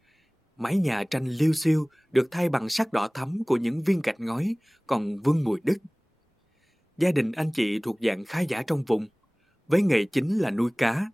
Mái nhà tranh liêu xiêu được thay bằng sắc đỏ thắm của những viên gạch ngói còn vương mùi đất. Gia đình anh chị thuộc dạng khá giả trong vùng, với nghề chính là nuôi cá.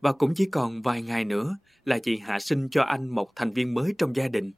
Và cũng chỉ còn vài ngày nữa là chị hạ sinh cho anh một thành viên mới trong gia đình.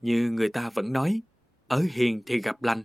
Như người ta vẫn nói, ở hiền thì gặp lành.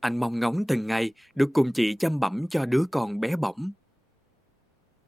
Anh mong ngóng từng ngày được cùng chị chăm bẩm cho đứa con bé bỏng.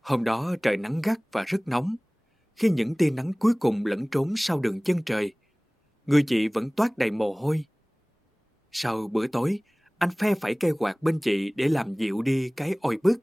Hôm đó trời nắng gắt và rất nóng. Khi những tia nắng cuối cùng lẫn trốn sau đường chân trời, người chị vẫn toát đầy mồ hôi. Sau bữa tối, anh phe phải cây quạt bên chị để làm dịu đi cái oi bức.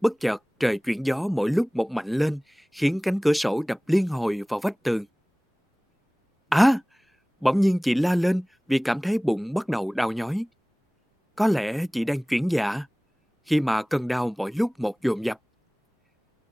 Bất chợt, trời chuyển gió mỗi lúc một mạnh lên, khiến cánh cửa sổ đập liên hồi vào vách tường. À! Bỗng nhiên chị la lên vì cảm thấy bụng bắt đầu đau nhói. Có lẽ chị đang chuyển dạ, khi mà cơn đau mỗi lúc một dồn dập.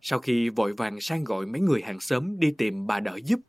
Sau khi vội vàng sang gọi mấy người hàng xóm đi tìm bà đỡ giúp,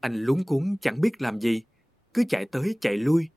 anh lúng cuốn chẳng biết làm gì, cứ chạy tới chạy lui.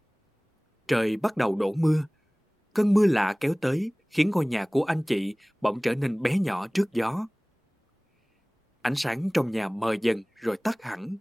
Trời bắt đầu đổ mưa. Cơn mưa lạ kéo tới khiến ngôi nhà của anh chị bỗng trở nên bé nhỏ trước gió. Ánh sáng trong nhà mờ dần rồi tắt hẳn.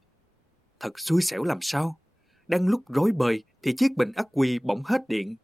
Thật xui xẻo làm sao. Đang lúc rối bời thì chiếc bình ắc quy bỗng hết điện.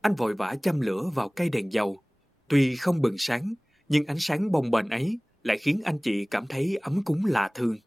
Anh vội vã châm lửa vào cây đèn dầu. Tuy không bừng sáng, nhưng ánh sáng bồng bềnh ấy lại khiến anh chị cảm thấy ấm cúng lạ thường.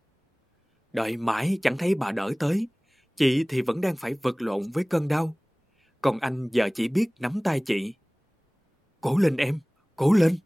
Đợi mãi chẳng thấy bà đỡ tới, chị thì vẫn đang phải vật lộn với cơn đau. Còn anh giờ chỉ biết nắm tay chị. Cố lên em, cố lên.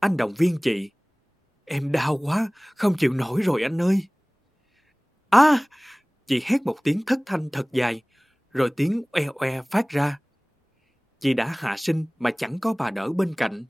Anh động viên chị. Em đau quá, không chịu nổi rồi anh ơi. À! Chị hét một tiếng thất thanh thật dài, rồi tiếng oe oe phát ra. Chị đã hạ sinh mà chẳng có bà đỡ bên cạnh.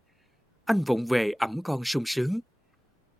Anh vụng về ẩm con sung sướng.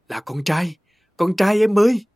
Là con trai, con trai em ơi!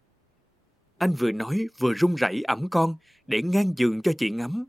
Anh vừa nói vừa run rẩy ẩm con để ngang giường cho chị ngắm.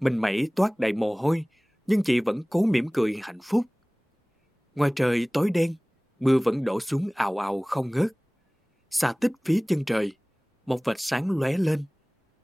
Mình mẩy toát đầy mồ hôi, nhưng chị vẫn cố mỉm cười hạnh phúc. Ngoài trời tối đen, mưa vẫn đổ xuống ào ào không ngớt. Xa tích phía chân trời, một vệt sáng lóe lên.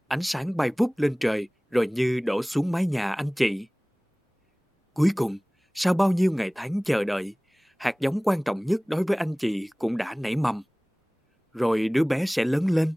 Ánh sáng bay vút lên trời rồi như đổ xuống mái nhà anh chị. Cuối cùng, sau bao nhiêu ngày tháng chờ đợi, hạt giống quan trọng nhất đối với anh chị cũng đã nảy mầm. Rồi đứa bé sẽ lớn lên,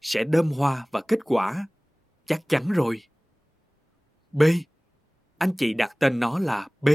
sẽ đơm hoa và kết quả. Chắc chắn rồi. B. Anh chị đặt tên nó là B.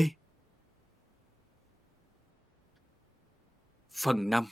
Phần 5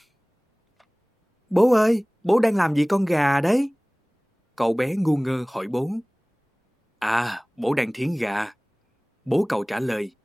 Bố ơi, bố đang làm gì con gà đấy? Cậu bé ngu ngơ hỏi bố. À, bố đang thiến gà. Bố cậu trả lời.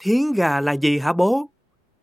Thiến gà là gì hả bố?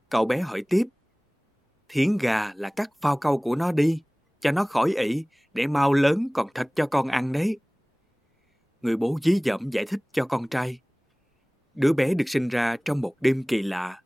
Cậu bé hỏi tiếp. Thiến gà là cắt phao câu của nó đi, cho nó khỏi ỷ để mau lớn còn thịt cho con ăn đấy. Người bố dí dẫm giải thích cho con trai. Đứa bé được sinh ra trong một đêm kỳ lạ.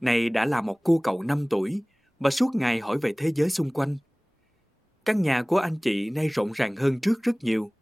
Này đã là một cô cậu 5 tuổi và suốt ngày hỏi về thế giới xung quanh. Căn nhà của anh chị nay rộn ràng hơn trước rất nhiều.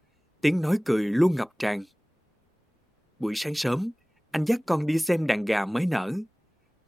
Tiếng nói cười luôn ngập tràn. Buổi sáng sớm, anh dắt con đi xem đàn gà mới nở.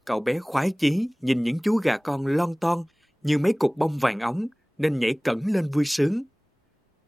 Cậu bé khoái chí nhìn những chú gà con lon ton như mấy cục bông vàng ống nên nhảy cẩn lên vui sướng.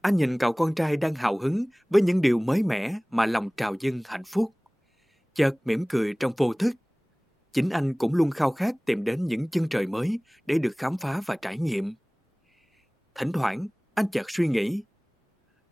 Anh nhìn cậu con trai đang hào hứng với những điều mới mẻ mà lòng trào dâng hạnh phúc. Chợt mỉm cười trong vô thức. Chính anh cũng luôn khao khát tìm đến những chân trời mới để được khám phá và trải nghiệm. Thỉnh thoảng, anh chợt suy nghĩ,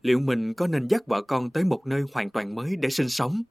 liệu mình có nên dắt vợ con tới một nơi hoàn toàn mới để sinh sống?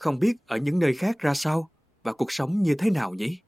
Không biết ở những nơi khác ra sao và cuộc sống như thế nào nhỉ?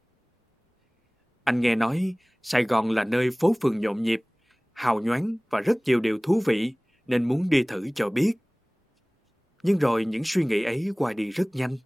Anh nghe nói Sài Gòn là nơi phố phường nhộn nhịp, hào nhoáng và rất nhiều điều thú vị nên muốn đi thử cho biết. Nhưng rồi những suy nghĩ ấy qua đi rất nhanh.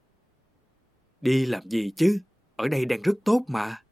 Đi làm gì chứ? ở đây đang rất tốt mà.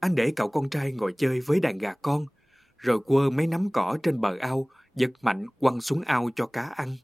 Anh để cậu con trai ngồi chơi với đàn gà con, rồi quơ mấy nắm cỏ trên bờ ao, giật mạnh quăng xuống ao cho cá ăn.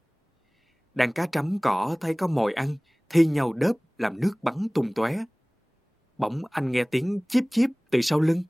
Đàn cá trắm cỏ thấy có mồi ăn, thi nhau đớp làm nước bắn tung tóe. Bỗng anh nghe tiếng chíp chíp từ sau lưng.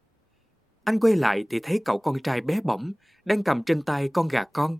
Anh quay lại thì thấy cậu con trai bé bỏng đang cầm trên tay con gà con.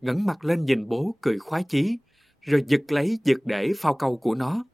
ngẩng mặt lên nhìn bố cười khoái chí, rồi giật lấy giật để phao câu của nó.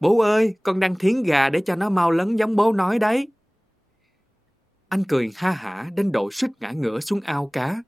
Bố ơi, con đang thiến gà để cho nó mau lớn giống bố nói đấy. Anh cười ha hả đến độ suýt ngã ngửa xuống ao cá.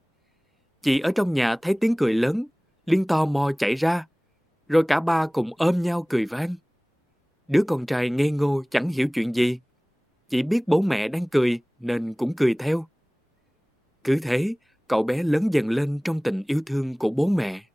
Chị ở trong nhà thấy tiếng cười lớn, liên to mò chạy ra, rồi cả ba cùng ôm nhau cười vang. Đứa con trai ngây ngô chẳng hiểu chuyện gì, chỉ biết bố mẹ đang cười nên cũng cười theo. Cứ thế, cậu bé lớn dần lên trong tình yêu thương của bố mẹ.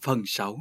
Phần 6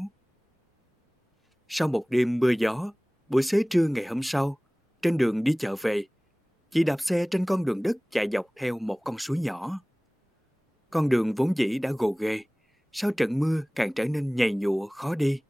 Sau một đêm mưa gió, buổi xế trưa ngày hôm sau, trên đường đi chợ về, chị đạp xe trên con đường đất chạy dọc theo một con suối nhỏ. Con đường vốn dĩ đã gồ ghề, sau trận mưa càng trở nên nhầy nhụa khó đi.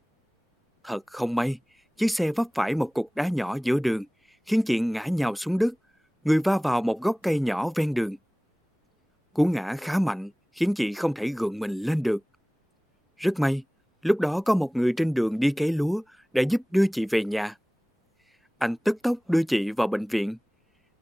Thật không may, chiếc xe vấp phải một cục đá nhỏ giữa đường, khiến chị ngã nhào xuống đất, người va vào một gốc cây nhỏ ven đường. Cú ngã khá mạnh, khiến chị không thể gượng mình lên được. Rất may, lúc đó có một người trên đường đi cấy lúa đã giúp đưa chị về nhà. Anh tức tốc đưa chị vào bệnh viện.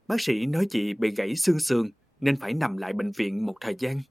Bác sĩ nói chị bị gãy xương sườn nên phải nằm lại bệnh viện một thời gian.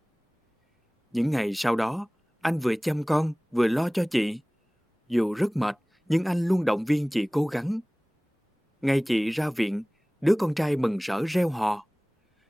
Những ngày sau đó, anh vừa chăm con vừa lo cho chị. Dù rất mệt, nhưng anh luôn động viên chị cố gắng. Ngay chị ra viện, đứa con trai mừng rỡ reo hò.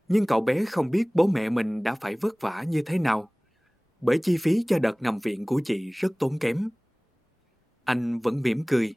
Nhưng cậu bé không biết bố mẹ mình đã phải vất vả như thế nào, bởi chi phí cho đợt nằm viện của chị rất tốn kém. Anh vẫn mỉm cười,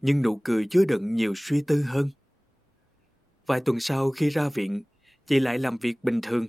nhưng nụ cười chứa đựng nhiều suy tư hơn. Vài tuần sau khi ra viện, chị lại làm việc bình thường.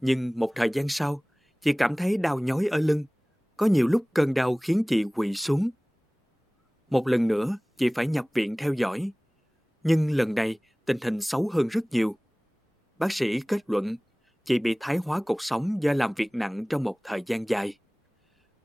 Nhưng một thời gian sau, chị cảm thấy đau nhói ở lưng. Có nhiều lúc cơn đau khiến chị quỵ xuống. Một lần nữa, chị phải nhập viện theo dõi. Nhưng lần này, tình hình xấu hơn rất nhiều. Bác sĩ kết luận, chị bị thái hóa cột sống do làm việc nặng trong một thời gian dài.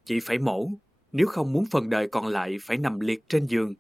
Chị phải mổ, nếu không muốn phần đời còn lại phải nằm liệt trên giường.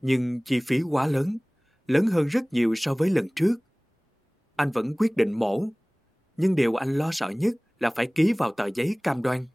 Nhưng chi phí quá lớn, lớn hơn rất nhiều so với lần trước. Anh vẫn quyết định mổ, nhưng điều anh lo sợ nhất là phải ký vào tờ giấy cam đoan.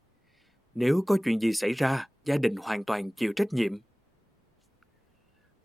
Nếu có chuyện gì xảy ra, gia đình hoàn toàn chịu trách nhiệm.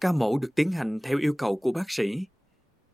Ca mổ được tiến hành theo yêu cầu của bác sĩ.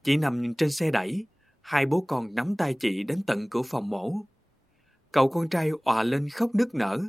Chị nằm trên xe đẩy, hai bố con nắm tay chị đến tận cửa phòng mổ. Cậu con trai òa lên khóc nức nở.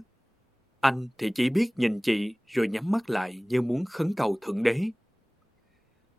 Anh thì chỉ biết nhìn chị rồi nhắm mắt lại như muốn khấn cầu Thượng Đế.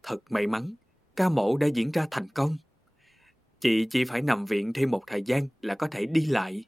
Thật may mắn, ca mổ đã diễn ra thành công. Chị chỉ phải nằm viện thêm một thời gian là có thể đi lại.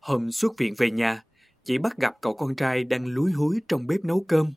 Hôm xuất viện về nhà, chị bắt gặp cậu con trai đang lúi húi trong bếp nấu cơm.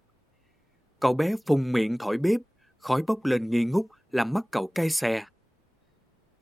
Cậu bé phùng miệng thổi bếp, khói bốc lên nghi ngút làm mắt cậu cay xè.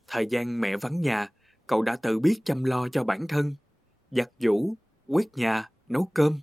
Thời gian mẹ vắng nhà, cậu đã tự biết chăm lo cho bản thân, giặt giũ, quét nhà, nấu cơm.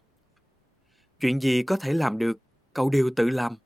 Chuyện gì có thể làm được, cậu đều tự làm.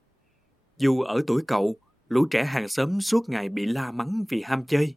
Dù ở tuổi cậu, lũ trẻ hàng xóm suốt ngày bị la mắng vì ham chơi.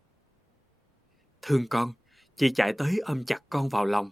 Thương con, chị chạy tới ôm chặt con vào lòng.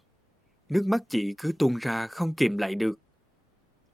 Nước mắt chị cứ tuôn ra không kìm lại được.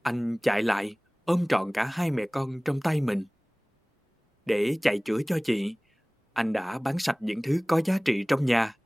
Anh chạy lại, ôm trọn cả hai mẹ con trong tay mình. Để chạy chữa cho chị, anh đã bán sạch những thứ có giá trị trong nhà.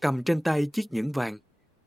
Cầm trên tay chiếc nhẫn vàng,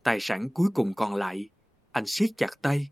tài sản cuối cùng còn lại, anh siết chặt tay.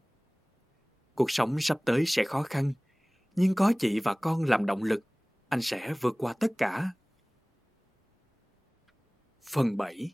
Cuộc sống sắp tới sẽ khó khăn, nhưng có chị và con làm động lực, anh sẽ vượt qua tất cả. Phần 7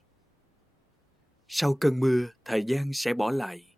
Sau cơn mưa, thời gian sẽ bỏ lại,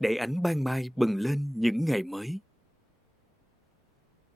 để ánh ban mai bừng lên những ngày mới.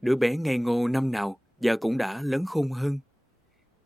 Đứa bé ngây ngô năm nào giờ cũng đã lớn khôn hơn.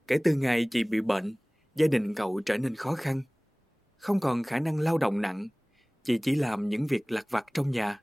Kể từ ngày chị bị bệnh, gia đình cậu trở nên khó khăn. Không còn khả năng lao động nặng, chị chỉ làm những việc lặt vặt trong nhà.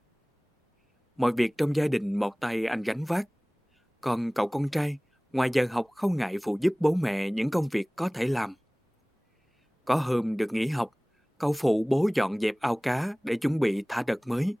Mọi việc trong gia đình một tay anh gánh vác. Còn cậu con trai, ngoài giờ học không ngại phụ giúp bố mẹ những công việc có thể làm. Có hôm được nghỉ học, cậu phụ bố dọn dẹp ao cá để chuẩn bị thả đợt mới.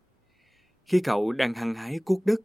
Khi cậu đang hăng hái cuốc đất,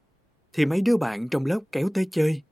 thì mấy đứa bạn trong lớp kéo tới chơi.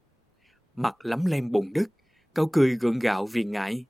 Mặt lắm lem bùn đất, cậu cười gượng gạo vì ngại.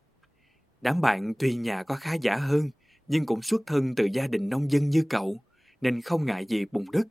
Đám bạn tuy nhà có khá giả hơn, nhưng cũng xuất thân từ gia đình nông dân như cậu, nên không ngại gì bùn đất.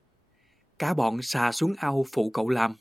Cả bọn xà xuống ao phụ cậu làm.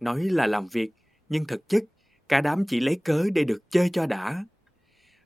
Nói là làm việc, nhưng thực chất cả đám chỉ lấy cớ để được chơi cho đã.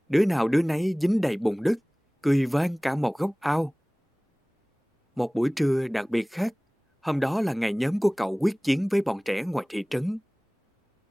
Đứa nào đứa nấy dính đầy bùn đất, cười vang cả một góc ao. Một buổi trưa đặc biệt khác, hôm đó là ngày nhóm của cậu quyết chiến với bọn trẻ ngoài thị trấn.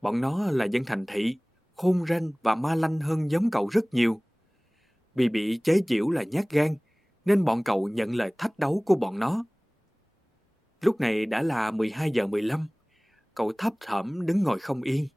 Bọn nó là dân thành thị, khôn ranh và ma lanh hơn giống cậu rất nhiều. Vì bị chế giễu là nhát gan, nên bọn cậu nhận lời thách đấu của bọn nó. Lúc này đã là 12 giờ 15, cậu thấp thỏm đứng ngồi không yên.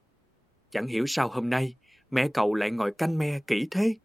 Chẳng hiểu sao hôm nay mẹ cậu lại ngồi canh me kỹ thế.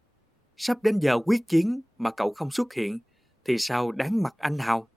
Sắp đến giờ quyết chiến mà cậu không xuất hiện, thì sao đáng mặt anh Hào?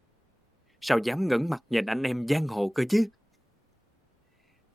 Sao dám ngẩng mặt nhìn anh em giang hồ cơ chứ?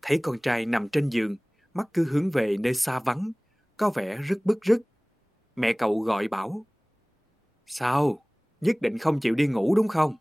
Thấy con trai nằm trên giường, mắt cứ hướng về nơi xa vắng, có vẻ rất bức rứt. Mẹ cậu gọi bảo. Sao? Nhất định không chịu đi ngủ đúng không?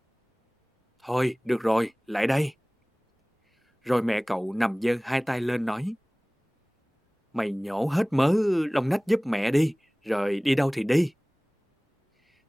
Thôi, được rồi, lại đây. Rồi mẹ cậu nằm dơ hai tay lên nói. Mày nhổ hết mớ lông nách giúp mẹ đi, rồi đi đâu thì đi.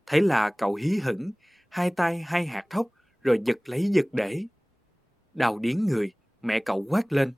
Thấy là cậu hí hửng, hai tay hai hạt thóc, rồi giật lấy giật để. Đào điến người, mẹ cậu quát lên.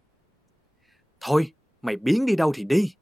Thôi, mày biến đi đâu thì đi.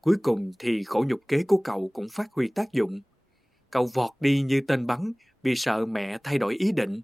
Cuối cùng thì khổ nhục kế của cậu cũng phát huy tác dụng. Cậu vọt đi như tên bắn vì sợ mẹ thay đổi ý định.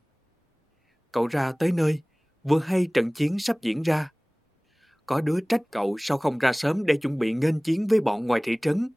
Cậu ra tới nơi, vừa hay trận chiến sắp diễn ra. Có đứa trách cậu sao không ra sớm để chuẩn bị nghênh chiến với bọn ngoài thị trấn.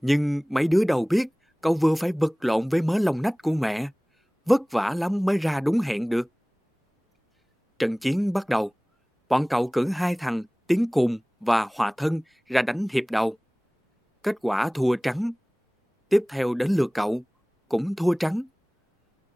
Nhưng mấy đứa đầu biết cậu vừa phải vật lộn với mớ lông nách của mẹ. Vất vả lắm mới ra đúng hẹn được. Trận chiến bắt đầu. Bọn cậu cử hai thằng Tiến Cùng và Hòa Thân ra đánh hiệp đầu. Kết quả thua trắng. Tiếp theo đến lượt cậu, cũng thua trắng.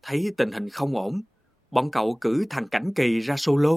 Thấy tình hình không ổn, bọn cậu cử thằng Cảnh Kỳ ra solo.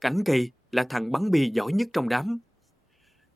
Cảnh Kỳ là thằng bắn bi giỏi nhất trong đám.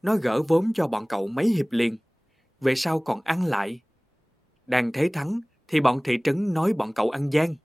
Nó gỡ vốn cho bọn cậu mấy hiệp liền, về sau còn ăn lại. Đang thế thắng thì bọn thị trấn nói bọn cậu ăn gian.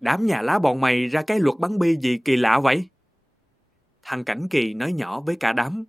Đám nhà lá bọn mày ra cái luật bắn bi gì kỳ lạ vậy? Thằng Cảnh Kỳ nói nhỏ với cả đám.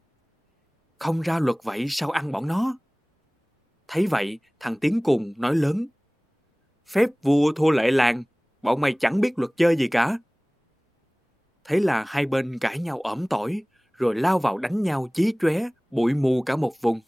Không ra luật vậy sao ăn bọn nó? Thấy vậy, thằng Tiến Cùng nói lớn. Phép vua thua lệ làng, bọn mày chẳng biết luật chơi gì cả. Thế là hai bên cãi nhau ẩm tỏi, rồi lao vào đánh nhau chí chóe, bụi mù cả một vùng.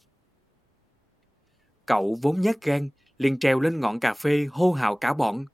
Cậu vốn nhát gan, liền treo lên ngọn cà phê hô hào cả bọn.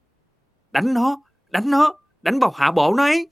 Đánh nó, đánh nó, đánh vào hạ bộ nó ấy.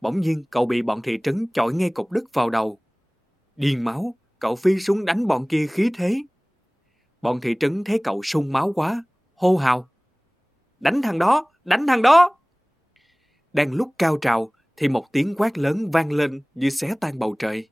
Bỗng nhiên cậu bị bọn thị trấn chọi ngay cục đất vào đầu. Điên máu, cậu phi xuống đánh bọn kia khí thế. Bọn thị trấn thấy cậu sung máu quá, hô hào. Đánh thằng đó, đánh thằng đó! Đang lúc cao trào thì một tiếng quát lớn vang lên như xé tan bầu trời.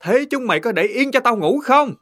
Thế chúng mày có để yên cho tao ngủ không?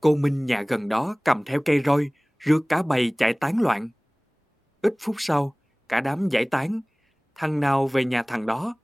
Cô Minh nhà gần đó cầm theo cây roi, rước cả bầy chạy tán loạn. Ít phút sau, cả đám giải tán, thằng nào về nhà thằng đó.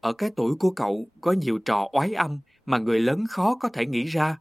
Ở cái tuổi của cậu có nhiều trò oái âm mà người lớn khó có thể nghĩ ra.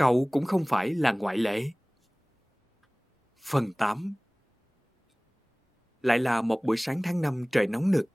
Cậu cũng không phải là ngoại lệ. Phần 8 Lại là một buổi sáng tháng 5 trời nóng nực.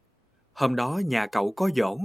Hôm đó nhà cậu có dỗ.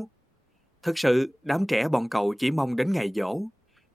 Thật sự, đám trẻ bọn cậu chỉ mong đến ngày dỗ,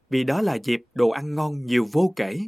vì đó là dịp đồ ăn ngon nhiều vô kể.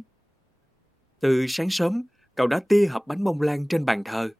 Từ sáng sớm, cậu đã tia hộp bánh bông lan trên bàn thờ.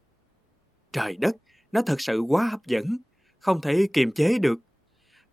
Trời đất, nó thật sự quá hấp dẫn, không thể kiềm chế được.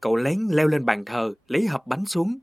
Cậu lén leo lên bàn thờ, lấy hộp bánh xuống.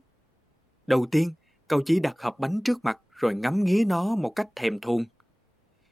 Đầu tiên, cậu chỉ đặt hộp bánh trước mặt rồi ngắm nghía nó một cách thèm thuồng.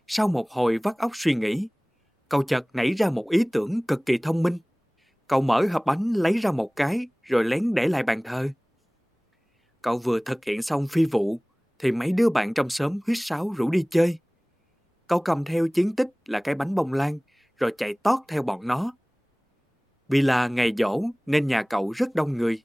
Sau một hồi vắt óc suy nghĩ, cậu chợt nảy ra một ý tưởng cực kỳ thông minh. Cậu mở hộp bánh lấy ra một cái rồi lén để lại bàn thờ. Cậu vừa thực hiện xong phi vụ thì mấy đứa bạn trong xóm huyết sáo rủ đi chơi. Cậu cầm theo chiến tích là cái bánh bông lan rồi chạy tót theo bọn nó. Vì là ngày dỗ nên nhà cậu rất đông người.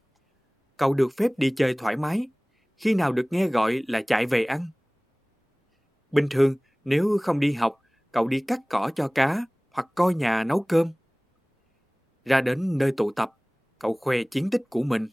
Cậu được phép đi chơi thoải mái, khi nào được nghe gọi là chạy về ăn. Bình thường, nếu không đi học, cậu đi cắt cỏ cho cá hoặc coi nhà nấu cơm. Ra đến nơi tụ tập, cậu khoe chiến tích của mình.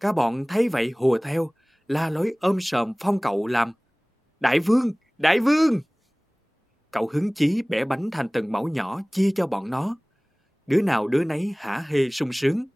Các bọn thấy vậy hùa theo, la lối ôm sờm phong cậu làm. Đại vương! Đại vương! Cậu hứng chí bẻ bánh thành từng mẫu nhỏ chia cho bọn nó. Đứa nào đứa nấy hả hê sung sướng.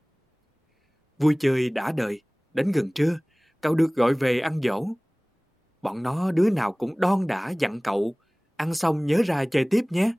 Vui chơi đã đời, đến gần trưa, cậu được gọi về ăn dỗ. Bọn nó đứa nào cũng đon đã dặn cậu, ăn xong nhớ ra chơi tiếp nhé.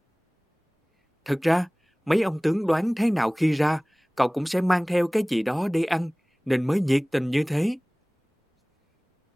Thực ra, mấy ông tướng đoán thế nào khi ra, cậu cũng sẽ mang theo cái gì đó để ăn, nên mới nhiệt tình như thế.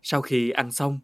Sau khi ăn xong,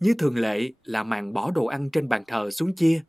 như thường lệ là màn bỏ đồ ăn trên bàn thờ xuống chia.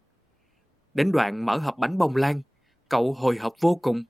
Đến đoạn mở hộp bánh bông lan, cậu hồi hộp vô cùng.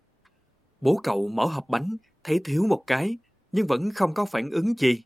Bố cậu mở hộp bánh, thấy thiếu một cái, nhưng vẫn không có phản ứng gì.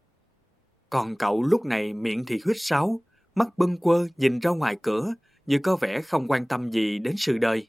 Còn cậu lúc này miệng thì huyết sáo, mắt bâng quơ nhìn ra ngoài cửa như có vẻ không quan tâm gì đến sự đời.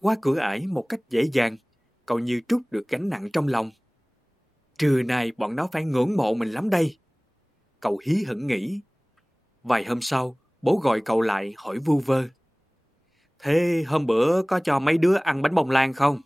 Qua cửa ải một cách dễ dàng, cậu như trút được gánh nặng trong lòng. Trưa nay bọn nó phải ngưỡng mộ mình lắm đây. Cậu hí hửng nghĩ. Vài hôm sau, bố gọi cậu lại hỏi vu vơ. Thế hôm bữa có cho mấy đứa ăn bánh bông lan không?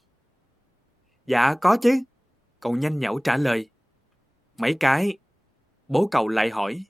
Dạ có chứ. Cậu nhanh nhảu trả lời. Mấy cái. Bố cậu lại hỏi.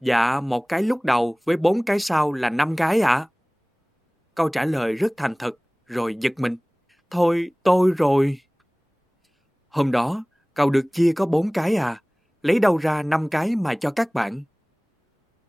Dạ một cái lúc đầu với bốn cái sau là năm cái ạ. À? Câu trả lời rất thành thật, rồi giật mình. Thôi, tôi rồi. Hôm đó, cậu được chia có bốn cái à. Lấy đâu ra năm cái mà cho các bạn.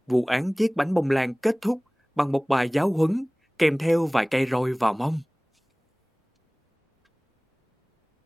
Vụ án chiếc bánh bông lan kết thúc bằng một bài giáo huấn kèm theo vài cây roi vào mông.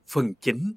Phần 9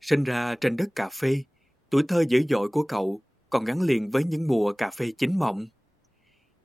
Sinh ra trên đất cà phê, tuổi thơ dữ dội của cậu còn gắn liền với những mùa cà phê chín mọng.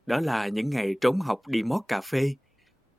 Đó là những ngày trốn học đi mót cà phê,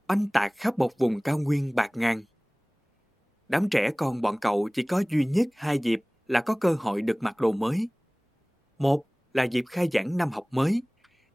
oanh tạc khắp một vùng cao nguyên bạc ngàn. Đám trẻ con bọn cậu chỉ có duy nhất hai dịp là có cơ hội được mặc đồ mới. Một là dịp khai giảng năm học mới,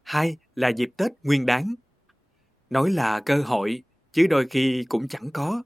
hai là dịp Tết nguyên đáng. Nói là cơ hội, chứ đôi khi cũng chẳng có.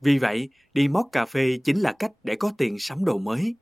Vì vậy, đi mót cà phê chính là cách để có tiền sắm đồ mới.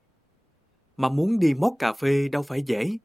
Mà muốn đi mót cà phê đâu phải dễ.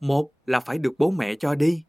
Một là phải được bố mẹ cho đi.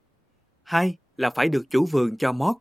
Hai là phải được chủ vườn cho mót.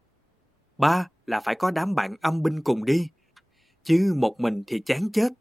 Ba là phải có đám bạn âm binh cùng đi. Chứ một mình thì chán chết.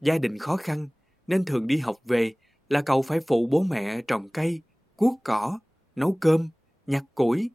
Gia đình khó khăn nên thường đi học về là cậu phải phụ bố mẹ trồng cây, cuốc cỏ, nấu cơm, nhặt củi.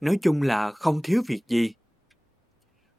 Nói chung là không thiếu việc gì.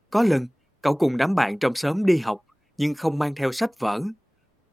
Có lần, cậu cùng đám bạn trong xóm đi học nhưng không mang theo sách vở.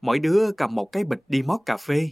Mỗi đứa cầm một cái bịch đi mót cà phê.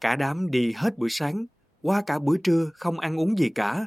Cả đám đi hết buổi sáng, qua cả buổi trưa không ăn uống gì cả.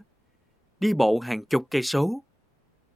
Đi bộ hàng chục cây số.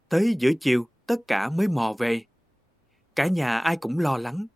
Tới giữa chiều, tất cả mới mò về. Cả nhà ai cũng lo lắng.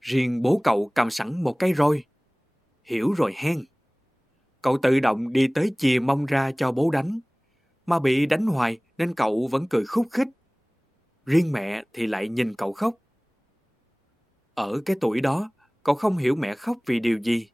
Riêng bố cậu cầm sẵn một cái roi. Hiểu rồi hen. Cậu tự động đi tới chìa mông ra cho bố đánh. Mà bị đánh hoài nên cậu vẫn cười khúc khích. Riêng mẹ thì lại nhìn cậu khóc. Ở cái tuổi đó, cậu không hiểu mẹ khóc vì điều gì.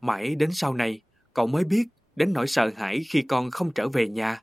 Mãi đến sau này, cậu mới biết đến nỗi sợ hãi khi con không trở về nhà,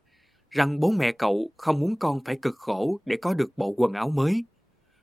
rằng bố mẹ cậu không muốn con phải cực khổ để có được bộ quần áo mới,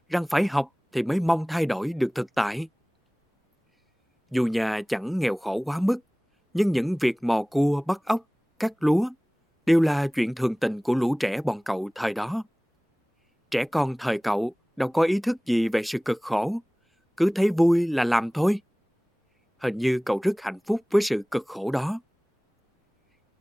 rằng phải học thì mới mong thay đổi được thực tại. Dù nhà chẳng nghèo khổ quá mức, nhưng những việc mò cua, bắt ốc, cắt lúa đều là chuyện thường tình của lũ trẻ bọn cậu thời đó. Trẻ con thời cậu đâu có ý thức gì về sự cực khổ, cứ thấy vui là làm thôi. Hình như cậu rất hạnh phúc với sự cực khổ đó.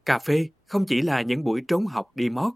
Cà phê không chỉ là những buổi trốn học đi mót,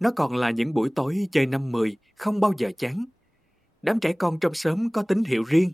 nó còn là những buổi tối chơi năm mười không bao giờ chán. Đám trẻ con trong xóm có tín hiệu riêng.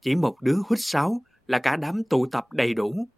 Chỉ một đứa hút sáo là cả đám tụ tập đầy đủ.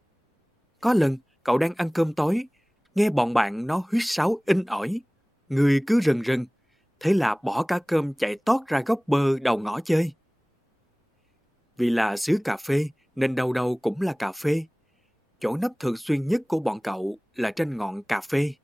Có lần cậu đang ăn cơm tối, nghe bọn bạn nó huyết sáo in ỏi. Người cứ rần rần, thế là bỏ cả cơm chạy tót ra góc bờ đầu ngõ chơi. Vì là xứ cà phê nên đâu đâu cũng là cà phê. Chỗ nấp thường xuyên nhất của bọn cậu là trên ngọn cà phê.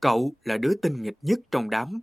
Cậu là đứa tinh nghịch nhất trong đám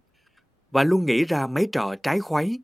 và luôn nghĩ ra mấy trò trái khuấy.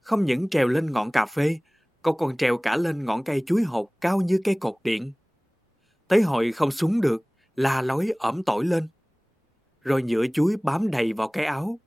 Không những trèo lên ngọn cà phê, cậu còn trèo cả lên ngọn cây chuối hột cao như cây cột điện. Tới hồi không xuống được, la lối ẩm tỏi lên. Rồi nhựa chuối bám đầy vào cái áo.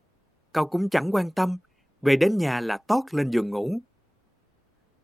Cậu cũng chẳng quan tâm, về đến nhà là tót lên giường ngủ.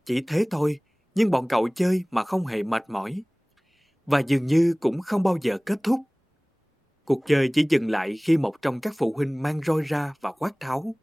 Chỉ thế thôi, nhưng bọn cậu chơi mà không hề mệt mỏi. Và dường như cũng không bao giờ kết thúc. Cuộc chơi chỉ dừng lại khi một trong các phụ huynh mang roi ra và quát tháo.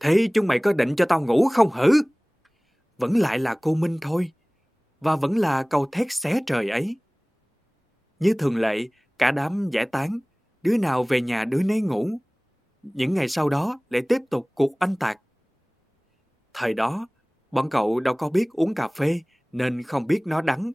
Thế chúng mày có định cho tao ngủ không hử? Vẫn lại là cô Minh thôi. Và vẫn là câu thét xé trời ấy. Như thường lệ, cả đám giải tán, đứa nào về nhà đứa nấy ngủ. Những ngày sau đó lại tiếp tục cuộc anh tạc. Thời đó, bọn cậu đâu có biết uống cà phê nên không biết nó đắng.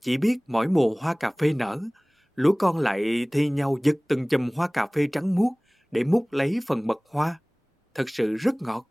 Chỉ biết mỗi mùa hoa cà phê nở, lũ con lại thi nhau giật từng chùm hoa cà phê trắng muốt để múc lấy phần mật hoa. Thật sự rất ngọt.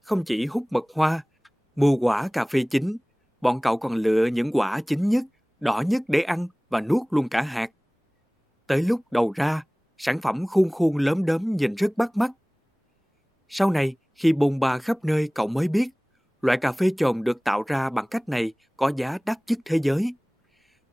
Không chỉ hút mật hoa, mùa quả cà phê chín, bọn cậu còn lựa những quả chín nhất, đỏ nhất để ăn và nuốt luôn cả hạt. Tới lúc đầu ra, sản phẩm khuôn khuôn lớn đớm nhìn rất bắt mắt. Sau này, khi bùng bà khắp nơi cậu mới biết, loại cà phê trồn được tạo ra bằng cách này có giá đắt nhất thế giới.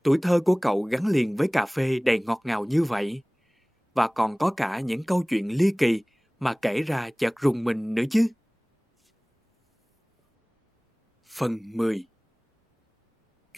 Tuổi thơ của cậu gắn liền với cà phê đầy ngọt ngào như vậy. Và còn có cả những câu chuyện ly kỳ mà kể ra chợt rùng mình nữa chứ. Phần 10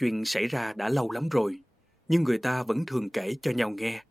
Chuyện xảy ra đã lâu lắm rồi, nhưng người ta vẫn thường kể cho nhau nghe.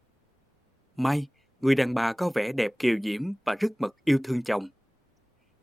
Mai, người đàn bà có vẻ đẹp kiều diễm và rất mật yêu thương chồng.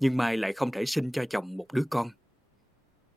Nhưng Mai lại không thể sinh cho chồng một đứa con.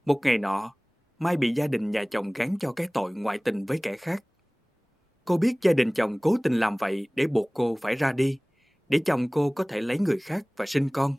Một ngày nọ, Mai bị gia đình nhà chồng gán cho cái tội ngoại tình với kẻ khác. Cô biết gia đình chồng cố tình làm vậy để buộc cô phải ra đi, để chồng cô có thể lấy người khác và sinh con.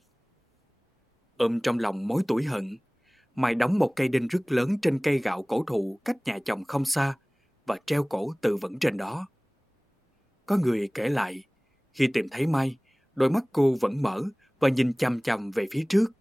Ôm trong lòng mối tủi hận, Mai đóng một cây đinh rất lớn trên cây gạo cổ thụ cách nhà chồng không xa và treo cổ tự vẫn trên đó. Có người kể lại, khi tìm thấy Mai, đôi mắt cô vẫn mở và nhìn chằm chằm về phía trước.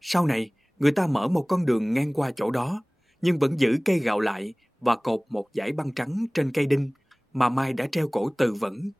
Sau này, người ta mở một con đường ngang qua chỗ đó, nhưng vẫn giữ cây gạo lại và cột một dải băng trắng trên cây đinh mà Mai đã treo cổ tự vẫn.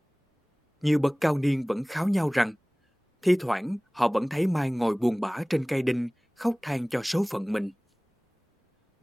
Nhiều bậc cao niên vẫn kháo nhau rằng, thi thoảng họ vẫn thấy Mai ngồi buồn bã trên cây đinh khóc than cho số phận mình.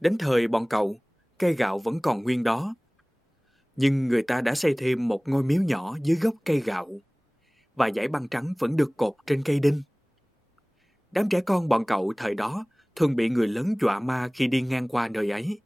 Đến thời bọn cậu, cây gạo vẫn còn nguyên đó. Nhưng người ta đã xây thêm một ngôi miếu nhỏ dưới gốc cây gạo và dải băng trắng vẫn được cột trên cây đinh. Đám trẻ con bọn cậu thời đó thường bị người lớn dọa ma khi đi ngang qua nơi ấy.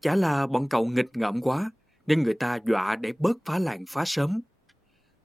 Chả là bọn cậu nghịch ngợm quá, nên người ta dọa để bớt phá làng phá sớm.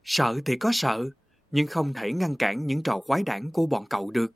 Sợ thì có sợ, nhưng không thể ngăn cản những trò quái đản của bọn cậu được.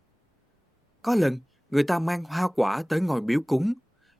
Có lần, người ta mang hoa quả tới ngồi biểu cúng,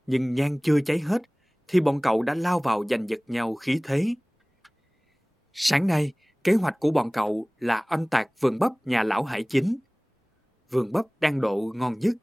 nhưng nhang chưa cháy hết, thì bọn cậu đã lao vào giành giật nhau khí thế. Sáng nay, kế hoạch của bọn cậu là oanh tạc vườn bắp nhà lão Hải Chính. Vườn bắp đang độ ngon nhất.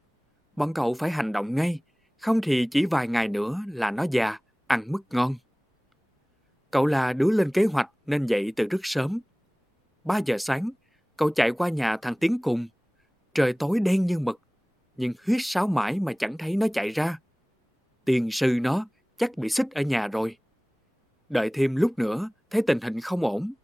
Bọn cậu phải hành động ngay, không thì chỉ vài ngày nữa là nó già, ăn mất ngon. Cậu là đứa lên kế hoạch nên dậy từ rất sớm. 3 giờ sáng, cậu chạy qua nhà thằng Tiến cùng. Trời tối đen như mực, nhưng huyết sáo mãi mà chẳng thấy nó chạy ra. Tiền sư nó chắc bị xích ở nhà rồi. Đợi thêm lúc nữa, thấy tình hình không ổn.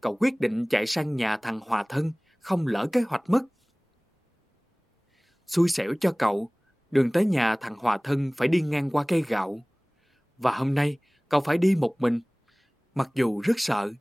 Cậu quyết định chạy sang nhà thằng Hòa Thân, không lỡ kế hoạch mất. Xui xẻo cho cậu, đường tới nhà thằng Hòa Thân phải đi ngang qua cây gạo. Và hôm nay, cậu phải đi một mình. Mặc dù rất sợ,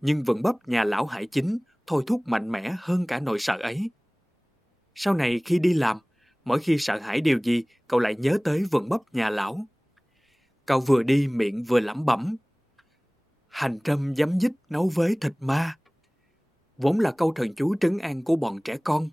nhưng vẫn bắp nhà lão Hải Chính thôi thúc mạnh mẽ hơn cả nỗi sợ ấy. Sau này khi đi làm, mỗi khi sợ hãi điều gì, cậu lại nhớ tới vườn bắp nhà lão. Cậu vừa đi miệng vừa lẩm bẩm. Hành trâm dám dích nấu với thịt ma. Vốn là câu thần chú trấn an của bọn trẻ con.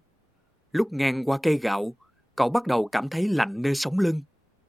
Lúc ngang qua cây gạo, cậu bắt đầu cảm thấy lạnh nơi sống lưng.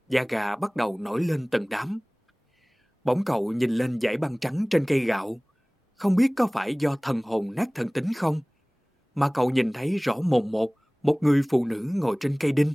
Da gà bắt đầu nổi lên từng đám. Bỗng cậu nhìn lên dải băng trắng trên cây gạo. Không biết có phải do thần hồn nát thần tính không? Mà cậu nhìn thấy rõ mồn một một người phụ nữ ngồi trên cây đinh.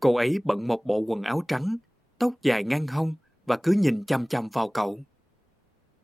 Cô ấy bận một bộ quần áo trắng, tóc dài ngang hông và cứ nhìn chăm chăm vào cậu.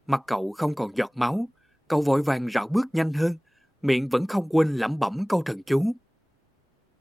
Mặt cậu không còn giọt máu, cậu vội vàng rảo bước nhanh hơn, miệng vẫn không quên lẩm bẩm câu thần chú.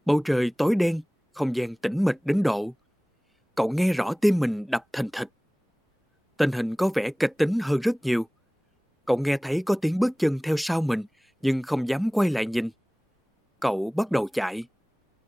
Bầu trời tối đen, không gian tĩnh mịch đến độ. Cậu nghe rõ tim mình đập thành thịt. Tình hình có vẻ kịch tính hơn rất nhiều. Cậu nghe thấy có tiếng bước chân theo sau mình, nhưng không dám quay lại nhìn. Cậu bắt đầu chạy.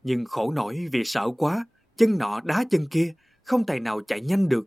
Nhưng khổ nổi vì sợ quá, chân nọ đá chân kia, không tài nào chạy nhanh được.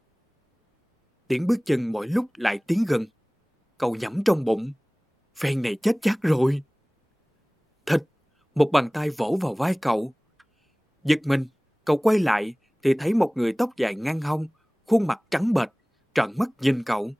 Tiếng bước chân mỗi lúc lại tiến gần. Cậu nhẩm trong bụng. Phen này chết chắc rồi. Thịt, một bàn tay vỗ vào vai cậu. Giật mình, cậu quay lại thì thấy một người tóc dài ngang hông, khuôn mặt trắng bệch, trợn mắt nhìn cậu.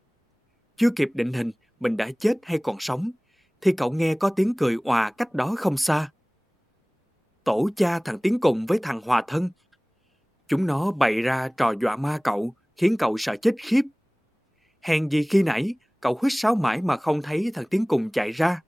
Chưa kịp định hình mình đã chết hay còn sống, thì cậu nghe có tiếng cười òa cách đó không xa tổ cha thằng Tiến cùng với thằng Hòa Thân. Chúng nó bày ra trò dọa ma cậu, khiến cậu sợ chết khiếp. Hèn gì khi nãy, cậu hít sáo mãi mà không thấy thằng Tiến cùng chạy ra.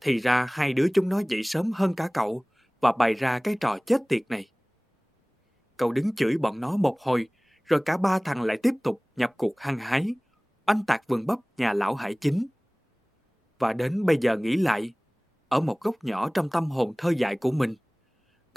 Thì ra hai đứa chúng nó dậy sớm hơn cả cậu và bày ra cái trò chết tiệt này. Cậu đứng chửi bọn nó một hồi, rồi cả ba thằng lại tiếp tục nhập cuộc hăng hái, oanh tạc vườn bắp nhà lão hải chính. Và đến bây giờ nghĩ lại, ở một góc nhỏ trong tâm hồn thơ dại của mình,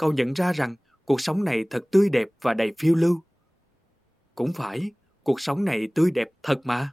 cậu nhận ra rằng cuộc sống này thật tươi đẹp và đầy phiêu lưu. Cũng phải, cuộc sống này tươi đẹp thật mà.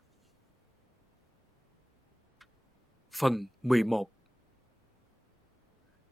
Phần 11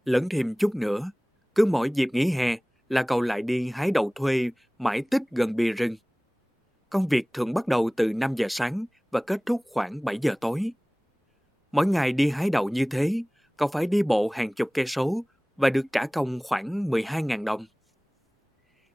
Lẫn thêm chút nữa, cứ mỗi dịp nghỉ hè là cậu lại đi hái đậu thuê mãi tích gần bìa rừng. Công việc thường bắt đầu từ 5 giờ sáng và kết thúc khoảng 7 giờ tối. Mỗi ngày đi hái đậu như thế, cậu phải đi bộ hàng chục cây số và được trả công khoảng 12.000 đồng.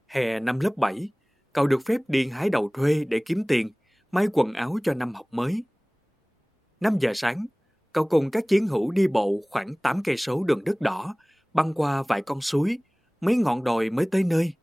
Hè năm lớp 7, cậu được phép đi hái đậu thuê để kiếm tiền, may quần áo cho năm học mới. 5 giờ sáng, cậu cùng các chiến hữu đi bộ khoảng 8 cây số đường đất đỏ, băng qua vài con suối, mấy ngọn đồi mới tới nơi.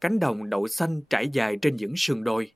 Cánh đồng đậu xanh trải dài trên những sườn đồi.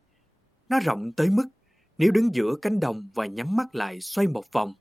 Nó rộng tới mức nếu đứng giữa cánh đồng và nhắm mắt lại xoay một vòng,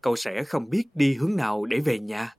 cậu sẽ không biết đi hướng nào để về nhà.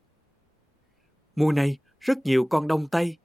Mùa này, rất nhiều con đông tây,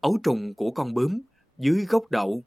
ấu trùng của con bướm dưới gốc đậu.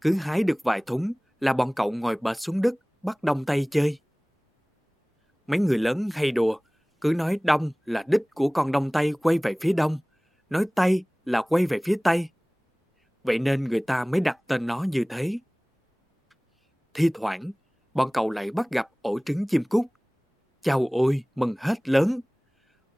Cứ hái được vài thúng là bọn cậu ngồi bệt xuống đất bắt đông tây chơi. Mấy người lớn hay đùa, cứ nói đông là đích của con đông tây quay về phía đông, nói tây là quay về phía tây. Vậy nên người ta mới đặt tên nó như thế. Thi thoảng, bọn cậu lại bắt gặp ổ trứng chim cút. Chào ôi, mừng hết lớn.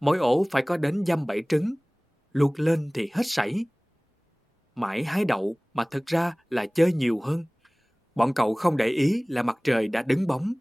Mỗi ổ phải có đến dăm bảy trứng. Luộc lên thì hết sảy. Mãi hái đậu mà thực ra là chơi nhiều hơn. Bọn cậu không để ý là mặt trời đã đứng bóng.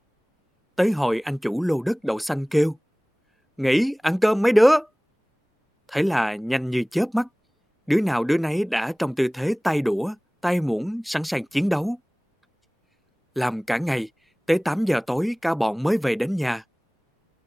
Tới hồi anh chủ lô đất đậu xanh kêu. Nghỉ, ăn cơm mấy đứa. Thế là nhanh như chớp mắt. Đứa nào đứa nấy đã trong tư thế tay đũa, tay muỗng sẵn sàng chiến đấu. Làm cả ngày, tới 8 giờ tối cả bọn mới về đến nhà.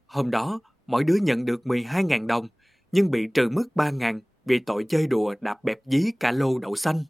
Hôm đó, mỗi đứa nhận được 12.000 đồng, nhưng bị trừ mất 3.000 vì tội chơi đùa đạp bẹp dí cả lô đậu xanh.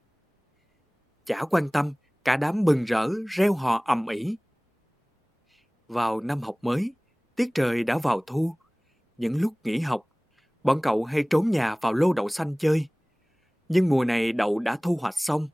Chả quan tâm, cả đám mừng rỡ, reo hò ầm ĩ. Vào năm học mới, tiết trời đã vào thu. Những lúc nghỉ học, bọn cậu hay trốn nhà vào lô đậu xanh chơi. Nhưng mùa này đậu đã thu hoạch xong,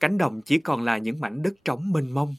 cánh đồng chỉ còn là những mảnh đất trống mênh mông.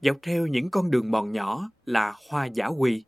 Dọc theo những con đường mòn nhỏ là hoa giả quỳ.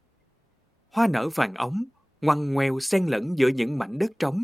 Hoa nở vàng ống, ngoằn ngoèo xen lẫn giữa những mảnh đất trống,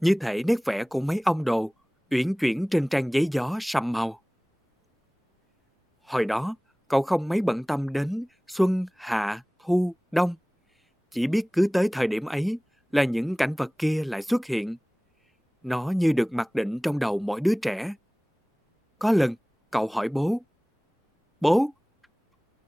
như thể nét vẽ của mấy ông đồ uyển chuyển trên trang giấy gió sầm màu. Hồi đó, cậu không mấy bận tâm đến xuân, hạ, thu, đông. Chỉ biết cứ tới thời điểm ấy là những cảnh vật kia lại xuất hiện. Nó như được mặc định trong đầu mỗi đứa trẻ. Có lần, cậu hỏi bố. Bố,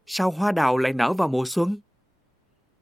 sao hoa đào lại nở vào mùa xuân?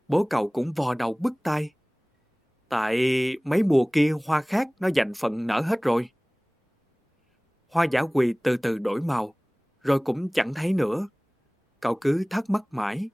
Bố cậu cũng vò đầu bứt tai. Tại mấy mùa kia hoa khác nó dành phận nở hết rồi. Hoa giả quỳ từ từ đổi màu, rồi cũng chẳng thấy nữa. Cậu cứ thắc mắc mãi.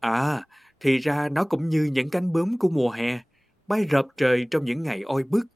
À, thì ra nó cũng như những cánh bướm của mùa hè, bay rợp trời trong những ngày oi bức,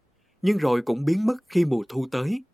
nhưng rồi cũng biến mất khi mùa thu tới.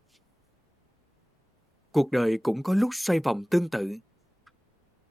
Cuộc đời cũng có lúc xoay vòng tương tự.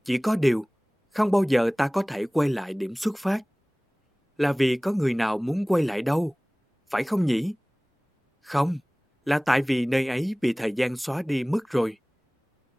Chỉ có điều, không bao giờ ta có thể quay lại điểm xuất phát. Là vì có người nào muốn quay lại đâu, phải không nhỉ? Không, là tại vì nơi ấy bị thời gian xóa đi mất rồi.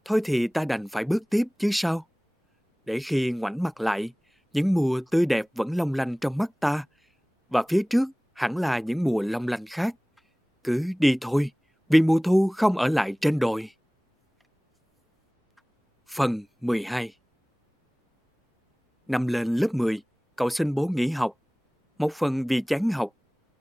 Thôi thì ta đành phải bước tiếp chứ sao? Để khi ngoảnh mặt lại, những mùa tươi đẹp vẫn long lanh trong mắt ta, và phía trước hẳn là những mùa long lanh khác. Cứ đi thôi, vì mùa thu không ở lại trên đồi. Phần 12 Năm lên lớp 10, cậu xin bố nghỉ học. Một phần vì chán học,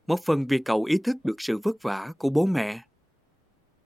một phần vì cậu ý thức được sự vất vả của bố mẹ.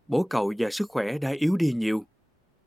Bố cậu giờ sức khỏe đã yếu đi nhiều.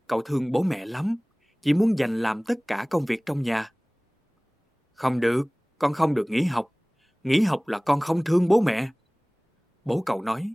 Cậu thương bố mẹ lắm, chỉ muốn dành làm tất cả công việc trong nhà. Không được, con không được nghỉ học. Nghỉ học là con không thương bố mẹ. Bố cậu nói.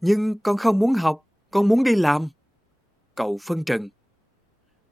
Nhưng con không muốn học, con muốn đi làm. Cậu phân trần.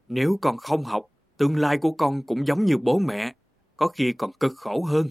Nếu con không học, tương lai của con cũng giống như bố mẹ, có khi còn cực khổ hơn.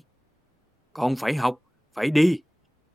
Con phải học, phải đi.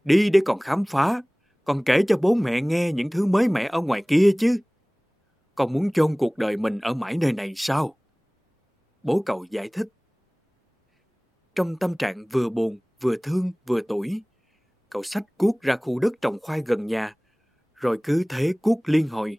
Đi để còn khám phá, còn kể cho bố mẹ nghe những thứ mới mẻ ở ngoài kia chứ. Con muốn chôn cuộc đời mình ở mãi nơi này sao? Bố cậu giải thích. trong tâm trạng vừa buồn, vừa thương, vừa tuổi. Cậu xách cuốc ra khu đất trồng khoai gần nhà, rồi cứ thế cuốc liên hồi.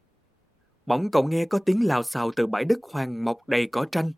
Bỗng cậu nghe có tiếng lào xào từ bãi đất hoang mọc đầy cỏ tranh.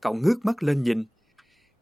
Cậu ngước mắt lên nhìn,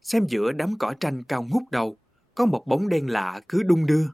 xem giữa đám cỏ tranh cao ngút đầu, có một bóng đen lạ cứ đung đưa.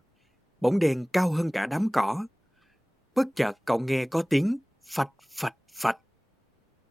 Bóng đen cao hơn cả đám cỏ. Bất chợt cậu nghe có tiếng phạch phạch phạch.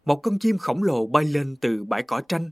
Một con chim khổng lồ bay lên từ bãi cỏ tranh,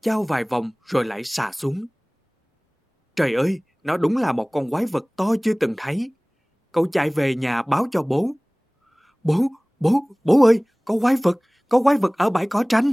trao vài vòng rồi lại xà xuống. Trời ơi, nó đúng là một con quái vật to chưa từng thấy. Cậu chạy về nhà báo cho bố. Bố, bố, bố ơi, có quái vật, có quái vật ở bãi cỏ tranh.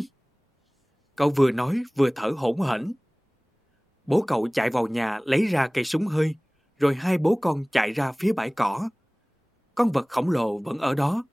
Cậu vừa nói vừa thở hổn hển. Bố cậu chạy vào nhà lấy ra cây súng hơi, rồi hai bố con chạy ra phía bãi cỏ. Con vật khổng lồ vẫn ở đó.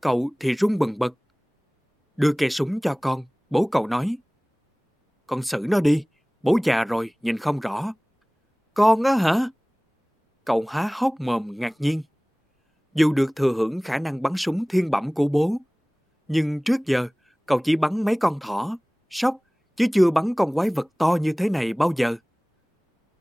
Cậu thì run bần bật. Đưa cây súng cho con, bố cậu nói. Con xử nó đi, bố già rồi, nhìn không rõ. Con á hả? Cậu há hốc mồm ngạc nhiên. Dù được thừa hưởng khả năng bắn súng thiên bẩm của bố, nhưng trước giờ cậu chỉ bắn mấy con thỏ, sóc, chứ chưa bắn con quái vật to như thế này bao giờ.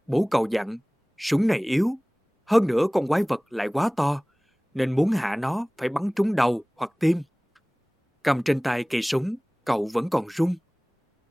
Bố cậu dặn, súng này yếu, hơn nữa con quái vật lại quá to, nên muốn hạ nó phải bắn trúng đầu hoặc tim. Cầm trên tay cây súng, cậu vẫn còn run.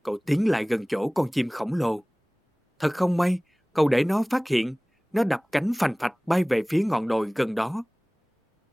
Cậu tiến lại gần chỗ con chim khổng lồ. Thật không may, cậu để nó phát hiện, nó đập cánh phành phạch bay về phía ngọn đồi gần đó.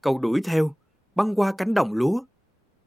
Cậu đuổi theo, băng qua cánh đồng lúa.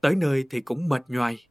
Tới nơi thì cũng mệt nhoài.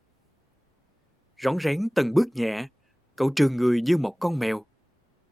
Rón rén từng bước nhẹ, cậu trường người như một con mèo.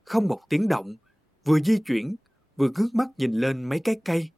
Không một tiếng động, vừa di chuyển, vừa ngước mắt nhìn lên mấy cái cây.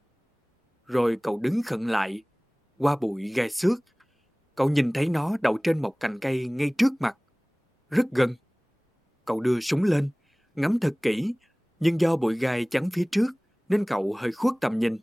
Rồi cậu đứng khẩn lại, qua bụi gai xước. Cậu nhìn thấy nó đậu trên một cành cây ngay trước mặt, rất gần. Cậu đưa súng lên, ngắm thật kỹ, nhưng do bụi gai chắn phía trước nên cậu hơi khuất tầm nhìn.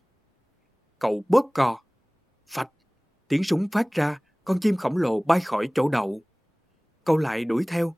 Cậu bóp cò, phạch, tiếng súng phát ra, con chim khổng lồ bay khỏi chỗ đậu. Cậu lại đuổi theo,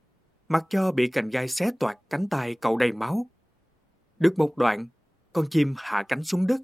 mặc cho bị cành gai xé toạc cánh tay cậu đầy máu. Được một đoạn, con chim hạ cánh xuống đất,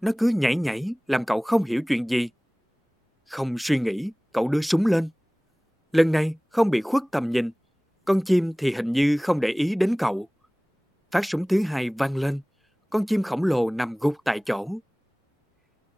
nó cứ nhảy nhảy làm cậu không hiểu chuyện gì. Không suy nghĩ, cậu đưa súng lên. Lần này không bị khuất tầm nhìn, con chim thì hình như không để ý đến cậu. Phát súng thứ hai vang lên, con chim khổng lồ nằm gục tại chỗ.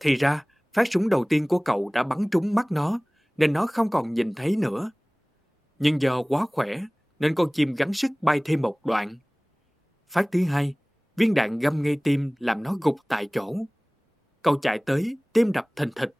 Thì ra, phát súng đầu tiên của cậu đã bắn trúng mắt nó, nên nó không còn nhìn thấy nữa. Nhưng do quá khỏe, nên con chim gắng sức bay thêm một đoạn. Phát thứ hai, viên đạn găm ngay tim làm nó gục tại chỗ. Cậu chạy tới, tim đập thình thịch.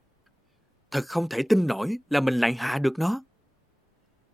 Thật không thể tin nổi là mình lại hạ được nó.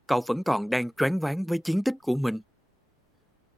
Cậu vẫn còn đang choáng váng với chiến tích của mình.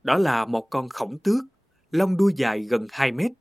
Đó là một con khổng tước, lông đuôi dài gần 2 mét.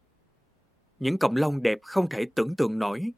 Những cọng lông đẹp không thể tưởng tượng nổi.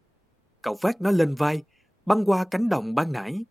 Cậu vác nó lên vai, băng qua cánh đồng ban nãy.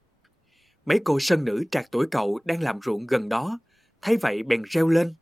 Mấy cô sân nữ trạc tuổi cậu đang làm ruộng gần đó, thấy vậy bèn reo lên.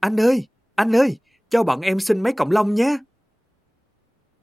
Anh ơi, anh ơi, cho bọn em xin mấy cọng lông nhé.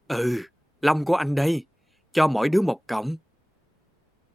Ừ, lông của anh đây, cho mỗi đứa một cọng.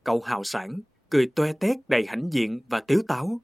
Cậu hào sản, cười toe tét đầy hãnh diện và tiếu táo.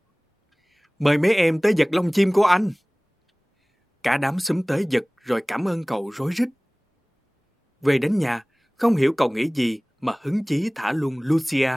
Mời mấy em tới giật lông chim của anh. Cả đám xúm tới giật rồi cảm ơn cậu rối rít. Về đến nhà, không hiểu cậu nghĩ gì mà hứng chí thả luôn Lucia,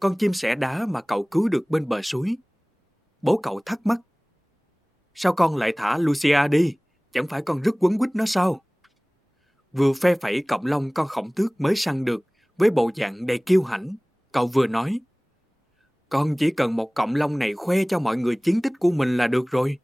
con chim sẻ đá mà cậu cứu được bên bờ suối. Bố cậu thắc mắc. Sao con lại thả Lucia đi? Chẳng phải con rất quấn quýt nó sao? Vừa phe phẩy cọng lông con khổng tước mới săn được với bộ dạng đầy kiêu hãnh, cậu vừa nói. Con chỉ cần một cọng lông này khoe cho mọi người chiến tích của mình là được rồi.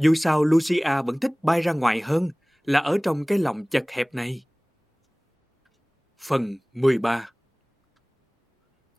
Dù sao Lucia vẫn thích bay ra ngoài hơn là ở trong cái lòng chật hẹp này. Phần 13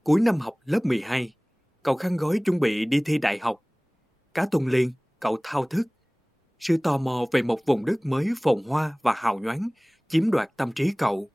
Cuối năm học lớp 12, cậu khăn gói chuẩn bị đi thi đại học. Cá tuần liền, cậu thao thức. Sự tò mò về một vùng đất mới phồn hoa và hào nhoáng chiếm đoạt tâm trí cậu.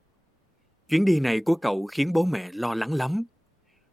Chuyến đi này của cậu khiến bố mẹ lo lắng lắm.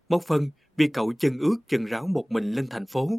Một phần vì cậu chân ướt chân ráo một mình lên thành phố,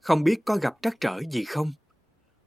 không biết có gặp trắc trở gì không.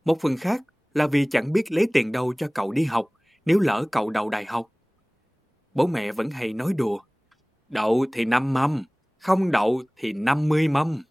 Một phần khác là vì chẳng biết lấy tiền đâu cho cậu đi học nếu lỡ cậu đậu đại học. Bố mẹ vẫn hay nói đùa. Đậu thì năm mâm, không đậu thì năm mươi mâm.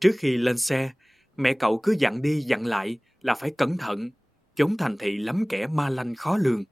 Trước khi lên xe, mẹ cậu cứ dặn đi dặn lại là phải cẩn thận, chốn thành thị lắm kẻ ma lanh khó lường.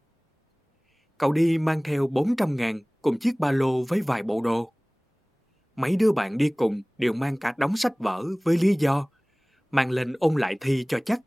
Cậu đi mang theo 400 ngàn cùng chiếc ba lô với vài bộ đồ. mấy đứa bạn đi cùng đều mang cả đống sách vở với lý do mang lên ôn lại thi cho chắc.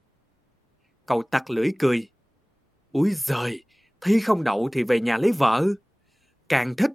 Cậu tặc lưỡi cười. Úi giời, thi không đậu thì về nhà lấy vợ. Càng thích,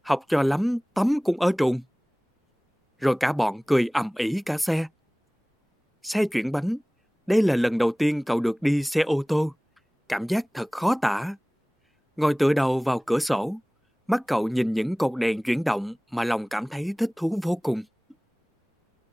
học cho lắm tắm cũng ở trùng. Rồi cả bọn cười ầm ĩ cả xe. Xe chuyển bánh, đây là lần đầu tiên cậu được đi xe ô tô. Cảm giác thật khó tả. Ngồi tựa đầu vào cửa sổ, mắt cậu nhìn những cột đèn chuyển động mà lòng cảm thấy thích thú vô cùng.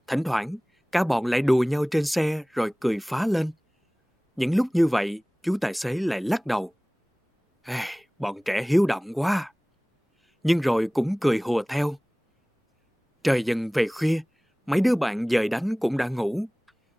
Thỉnh thoảng, cả bọn lại đùa nhau trên xe rồi cười phá lên. Những lúc như vậy, chú tài xế lại lắc đầu. Ê, bọn trẻ hiếu động quá. Nhưng rồi cũng cười hùa theo. Trời dần về khuya, mấy đứa bạn dời đánh cũng đã ngủ.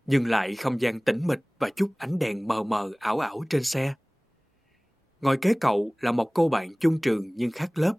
Nhưng lại không gian tĩnh mịch và chút ánh đèn mờ mờ ảo ảo trên xe. Ngồi kế cậu là một cô bạn chung trường nhưng khác lớp.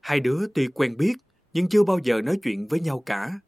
Hai đứa tuy quen biết nhưng chưa bao giờ nói chuyện với nhau cả.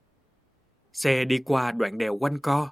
Xe đi qua đoạn đèo quanh co,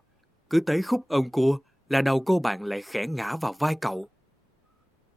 cứ tới khúc ôm cua là đầu cô bạn lại khẽ ngã vào vai cậu.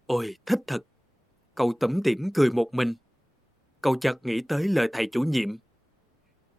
Ôi, thích thật! Cậu tẩm tỉm cười một mình. Cậu chợt nghĩ tới lời thầy chủ nhiệm.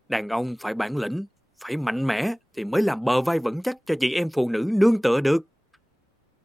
Đàn ông phải bản lĩnh, phải mạnh mẽ thì mới làm bờ vai vững chắc cho chị em phụ nữ nương tựa được.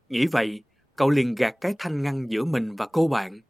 Nghĩ vậy, cậu liền gạt cái thanh ngăn giữa mình và cô bạn.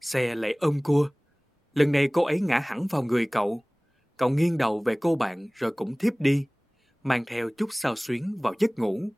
Xe lại ôm cua. Lần này cô ấy ngã hẳn vào người cậu. Cậu nghiêng đầu về cô bạn rồi cũng thiếp đi, mang theo chút sao xuyến vào giấc ngủ.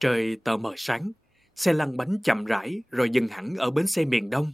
Trời tờ mờ sáng, xe lăn bánh chậm rãi rồi dừng hẳn ở bến xe miền Đông.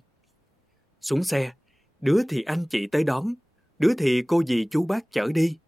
Xuống xe, đứa thì anh chị tới đón, đứa thì cô dì chú bác chở đi.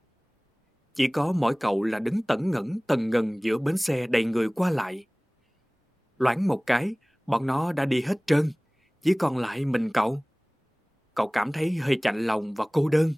Chỉ có mỗi cậu là đứng tẩn ngẩn tần ngần giữa bến xe đầy người qua lại. Loáng một cái, bọn nó đã đi hết trơn, chỉ còn lại mình cậu. Cậu cảm thấy hơi chạnh lòng và cô đơn.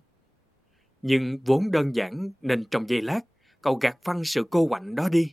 Nhưng vốn đơn giản nên trong giây lát, cậu gạt phăng sự cô quạnh đó đi.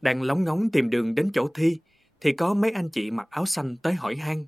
Đang lóng ngóng tìm đường đến chỗ thi, thì có mấy anh chị mặc áo xanh tới hỏi han.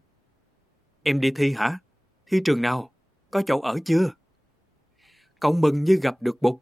Em đi thi hả? Thi trường nào? Có chỗ ở chưa? Cậu mừng như gặp được bụt,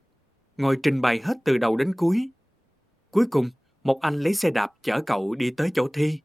ngồi trình bày hết từ đầu đến cuối. Cuối cùng, một anh lấy xe đạp chở cậu đi tới chỗ thi.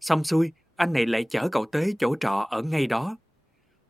Xong xuôi, anh này lại chở cậu tới chỗ trọ ở ngay đó.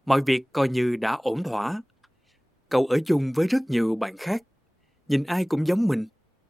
Mọi việc coi như đã ổn thỏa. Cậu ở chung với rất nhiều bạn khác. Nhìn ai cũng giống mình.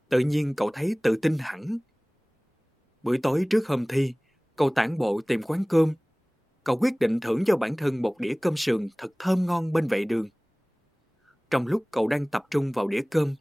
Tự nhiên cậu thấy tự tin hẳn. Buổi tối trước hôm thi, cậu tản bộ tìm quán cơm. Cậu quyết định thưởng cho bản thân một đĩa cơm sườn thật thơm ngon bên vệ đường. Trong lúc cậu đang tập trung vào đĩa cơm,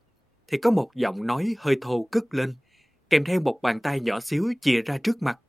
thì có một giọng nói hơi thô cất lên, kèm theo một bàn tay nhỏ xíu chìa ra trước mặt.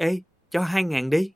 Ê, cho hai ngàn đi.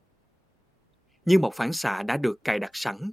Như một phản xạ đã được cài đặt sẵn,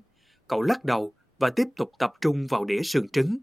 cậu lắc đầu và tiếp tục tập trung vào đĩa sườn trứng.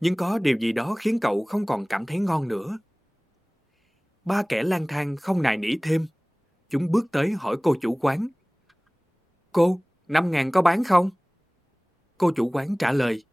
Nhưng có điều gì đó khiến cậu không còn cảm thấy ngon nữa. Ba kẻ lang thang không nài nỉ thêm. Chúng bước tới hỏi cô chủ quán. Cô, năm ngàn có bán không? Cô chủ quán trả lời.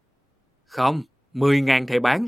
Không, mười ngàn thầy bán.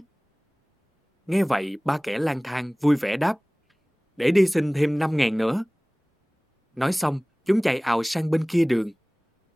Nghe vậy, ba kẻ lang thang vui vẻ đáp. Để đi xin thêm năm ngàn nữa. Nói xong, chúng chạy ào sang bên kia đường.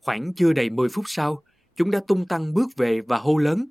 Khoảng chưa đầy 10 phút sau, chúng đã tung tăng bước về và hô lớn.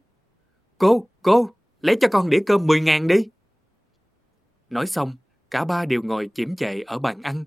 Cô, cô, lấy cho con đĩa cơm 10 ngàn đi. Nói xong, cả ba đều ngồi chiếm chệ ở bàn ăn.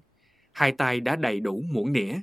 Hai tay đã đầy đủ muỗng nĩa.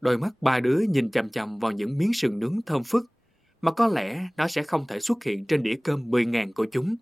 Đôi mắt ba đứa nhìn chằm chằm vào những miếng sườn nướng thơm phức, mà có lẽ nó sẽ không thể xuất hiện trên đĩa cơm 10 ngàn của chúng.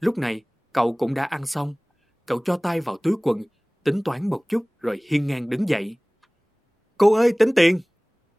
Lúc này, cậu cũng đã ăn xong. Cậu cho tay vào túi quần tính toán một chút rồi hiên ngang đứng dậy. Cô ơi, tính tiền.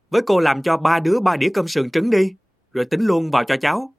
Với cô làm cho ba đứa ba đĩa cơm sườn trứng đi, rồi tính luôn vào cho cháu.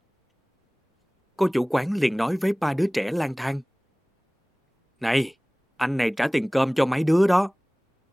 Cô chủ quán liền nói với ba đứa trẻ lang thang. Này, anh này trả tiền cơm cho mấy đứa đó.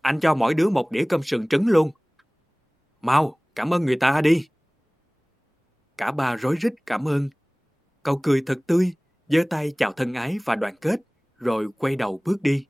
Anh cho mỗi đứa một đĩa cơm sườn trứng luôn. Mau, cảm ơn người ta đi. Cả ba rối rít cảm ơn. Cậu cười thật tươi, giơ tay chào thân ái và đoàn kết, rồi quay đầu bước đi.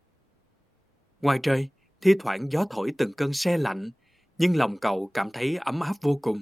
Ngoài trời, thi thoảng gió thổi từng cơn xe lạnh, nhưng lòng cậu cảm thấy ấm áp vô cùng.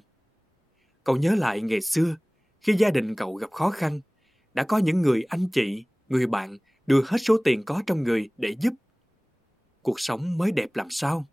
Cậu nhớ lại ngày xưa, khi gia đình cậu gặp khó khăn, đã có những người anh chị, người bạn đưa hết số tiền có trong người để giúp. Cuộc sống mới đẹp làm sao?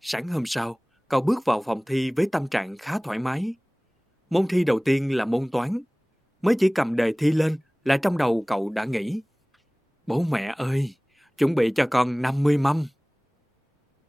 Sáng hôm sau, cậu bước vào phòng thi với tâm trạng khá thoải mái. Môn thi đầu tiên là môn toán. Mới chỉ cầm đề thi lên là trong đầu cậu đã nghĩ. Bố mẹ ơi, chuẩn bị cho con 50 mâm.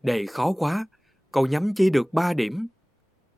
Đề khó quá, cậu nhắm chỉ được 3 điểm.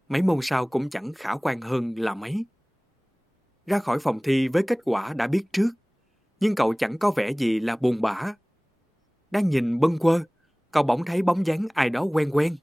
Mấy môn sau cũng chẳng khả quan hơn là mấy. Ra khỏi phòng thi với kết quả đã biết trước, nhưng cậu chẳng có vẻ gì là buồn bã. Đang nhìn bâng quơ, cậu bỗng thấy bóng dáng ai đó quen quen.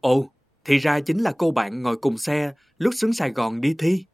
Ồ, thì ra chính là cô bạn ngồi cùng xe lúc xuống Sài Gòn đi thi.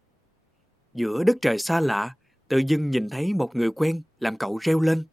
Giữa đất trời xa lạ, tự dưng nhìn thấy một người quen làm cậu reo lên.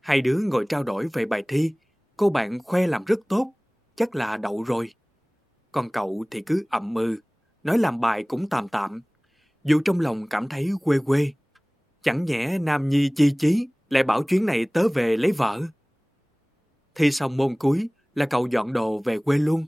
Hai đứa ngồi trao đổi về bài thi, cô bạn khoe làm rất tốt, chắc là đậu rồi. Còn cậu thì cứ ậm mừ, nói làm bài cũng tạm tạm, dù trong lòng cảm thấy quê quê. Chẳng nhẽ Nam Nhi chi chí lại bảo chuyến này tớ về lấy vợ. Thi xong môn cuối là cậu dọn đồ về quê luôn.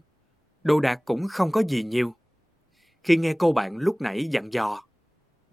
Đồ đạc cũng không có gì nhiều. Khi nghe cô bạn lúc nãy dặn dò,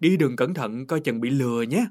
đi đường cẩn thận coi chừng bị lừa nhé.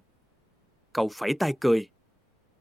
Cậu phẩy tay cười.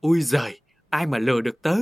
Ui giời, ai mà lừa được tớ?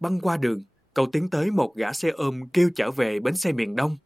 Băng qua đường, cậu tiến tới một gã xe ôm kêu trở về bến xe miền Đông.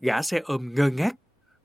Gã xe ôm ngơ ngác,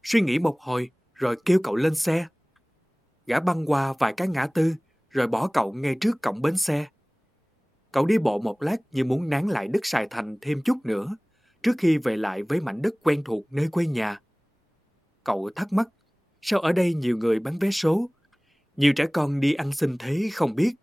suy nghĩ một hồi rồi kêu cậu lên xe. Gã băng qua vài cái ngã tư rồi bỏ cậu ngay trước cổng bến xe. Cậu đi bộ một lát như muốn nán lại đất Sài Thành thêm chút nữa trước khi về lại với mảnh đất quen thuộc nơi quê nhà. Cậu thắc mắc, sao ở đây nhiều người bán vé số? Nhiều trẻ con đi ăn xin thế không biết.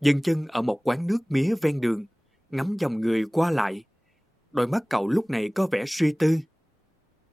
Dừng chân ở một quán nước mía ven đường, ngắm dòng người qua lại. Đôi mắt cậu lúc này có vẻ suy tư.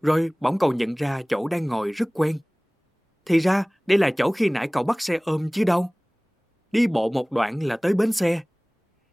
Rồi bỗng cậu nhận ra chỗ đang ngồi rất quen. Thì ra đây là chỗ khi nãy cậu bắt xe ôm chứ đâu. Đi bộ một đoạn là tới bến xe.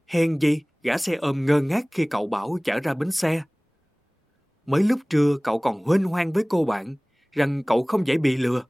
Hèn gì gã xe ôm ngơ ngác khi cậu bảo chở ra bến xe. Mới lúc trưa cậu còn huênh hoang với cô bạn rằng cậu không dễ bị lừa.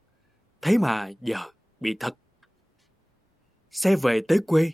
Thế mà giờ bị thật. Xe về tới quê,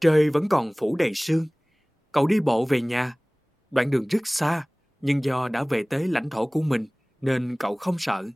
trời vẫn còn phủ đầy sương. Cậu đi bộ về nhà. Đoạn đường rất xa, nhưng do đã về tới lãnh thổ của mình nên cậu không sợ.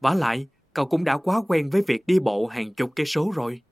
Vả lại, cậu cũng đã quá quen với việc đi bộ hàng chục cây số rồi.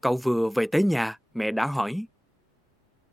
Cậu vừa về tới nhà, mẹ đã hỏi.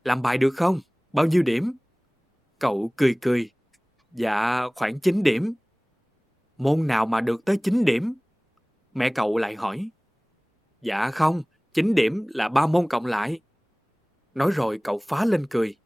Làm bài được không? Bao nhiêu điểm? Cậu cười cười. Dạ, khoảng 9 điểm. Môn nào mà được tới 9 điểm? Mẹ cậu lại hỏi. Dạ không, 9 điểm là ba môn cộng lại. Nói rồi cậu phá lên cười.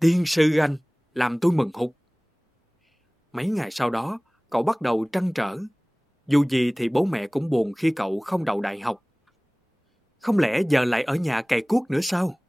Tiên sư anh, làm tôi mừng hụt. Mấy ngày sau đó, cậu bắt đầu trăn trở. Dù gì thì bố mẹ cũng buồn khi cậu không đậu đại học. Không lẽ giờ lại ở nhà cày cuốc nữa sao?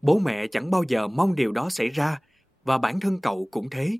Bố mẹ chẳng bao giờ mong điều đó xảy ra và bản thân cậu cũng thế.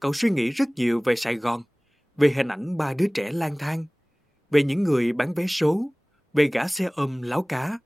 Cậu suy nghĩ rất nhiều về Sài Gòn, về hình ảnh ba đứa trẻ lang thang, về những người bán vé số, về gã xe ôm láo cá.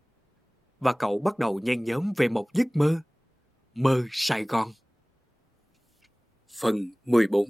Và cậu bắt đầu nhen nhóm về một giấc mơ, mơ Sài Gòn. Phần 14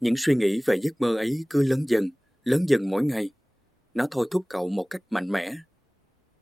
Những suy nghĩ về giấc mơ ấy cứ lớn dần, lớn dần mỗi ngày. Nó thôi thúc cậu một cách mạnh mẽ.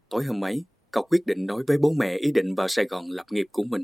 Tối hôm ấy, cậu quyết định nói với bố mẹ ý định vào Sài Gòn lập nghiệp của mình.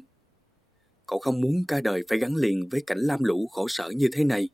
Cậu không muốn cả đời phải gắn liền với cảnh lam lũ khổ sở như thế này.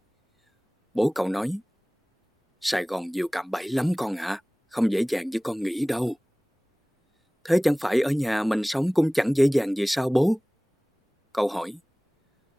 Bố cậu nói, Sài Gòn nhiều cạm bẫy lắm con ạ, à. không dễ dàng như con nghĩ đâu. Thế chẳng phải ở nhà mình sống cũng chẳng dễ dàng gì sao bố? Cậu hỏi.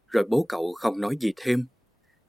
Rồi bố cậu không nói gì thêm,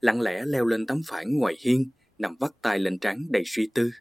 lặng lẽ leo lên tấm phản ngoài hiên, nằm vắt tay lên trán đầy suy tư.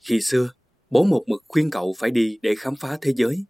Khi xưa, bố một mực khuyên cậu phải đi để khám phá thế giới.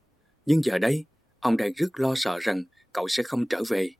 Nhưng giờ đây, ông đang rất lo sợ rằng cậu sẽ không trở về.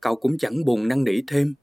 Cậu cũng chẳng buồn năn nỉ thêm.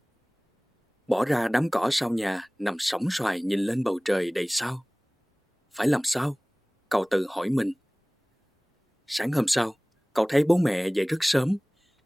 Bỏ ra đám cỏ sau nhà, nằm sóng xoài nhìn lên bầu trời đầy sao. Phải làm sao? Cậu tự hỏi mình. Sáng hôm sau, cậu thấy bố mẹ dậy rất sớm,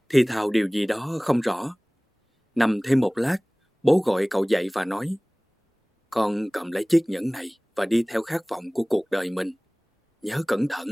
thì thào điều gì đó không rõ. Nằm thêm một lát, bố gọi cậu dậy và nói Con cầm lấy chiếc nhẫn này và đi theo khát vọng của cuộc đời mình. Nhớ cẩn thận.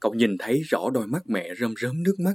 Cậu nhìn thấy rõ đôi mắt mẹ rơm rớm nước mắt,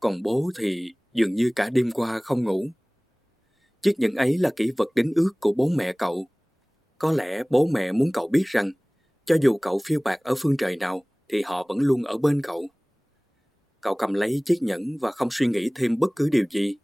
còn bố thì dường như cả đêm qua không ngủ. Chiếc nhẫn ấy là kỷ vật đính ước của bố mẹ cậu. Có lẽ bố mẹ muốn cậu biết rằng, cho dù cậu phiêu bạc ở phương trời nào, thì họ vẫn luôn ở bên cậu. Cậu cầm lấy chiếc nhẫn và không suy nghĩ thêm bất cứ điều gì.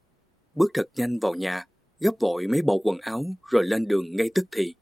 Bước thật nhanh vào nhà, gấp vội mấy bộ quần áo rồi lên đường ngay tức thì.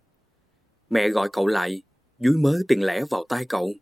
Mẹ gọi cậu lại, dúi mớ tiền lẻ vào tay cậu.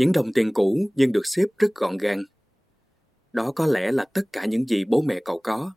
Những đồng tiền cũ nhưng được xếp rất gọn gàng. Đó có lẽ là tất cả những gì bố mẹ cậu có.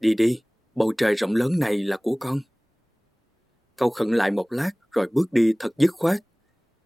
Đi đi, bầu trời rộng lớn này là của con. Cậu khẩn lại một lát rồi bước đi thật dứt khoát,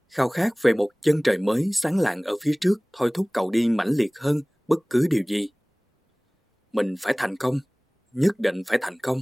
Khao khát về một chân trời mới sáng lạng ở phía trước thôi thúc cậu đi mãnh liệt hơn bất cứ điều gì. Mình phải thành công, nhất định phải thành công.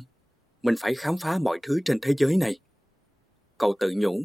Mình phải khám phá mọi thứ trên thế giới này. Cậu tự nhủ.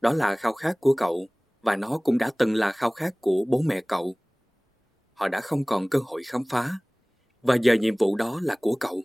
Đó là khao khát của cậu và nó cũng đã từng là khao khát của bố mẹ cậu. Họ đã không còn cơ hội khám phá và giờ nhiệm vụ đó là của cậu.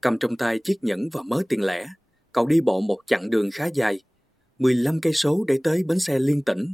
Cầm trong tay chiếc nhẫn và mớ tiền lẻ, cậu đi bộ một chặng đường khá dài, 15 cây số để tới bến xe liên tỉnh.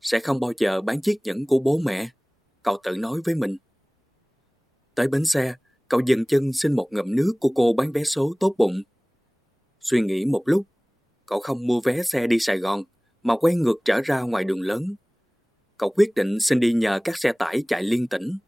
Sẽ không bao giờ bán chiếc nhẫn của bố mẹ, cậu tự nói với mình. Tới bến xe, cậu dừng chân xin một ngậm nước của cô bán vé số tốt bụng. Suy nghĩ một lúc, cậu không mua vé xe đi Sài Gòn mà quay ngược trở ra ngoài đường lớn. Cậu quyết định xin đi nhờ các xe tải chạy liên tỉnh.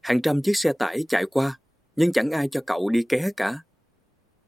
Hàng trăm chiếc xe tải chạy qua, nhưng chẳng ai cho cậu đi ké cả.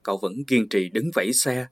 Cậu vẫn kiên trì đứng vẫy xe,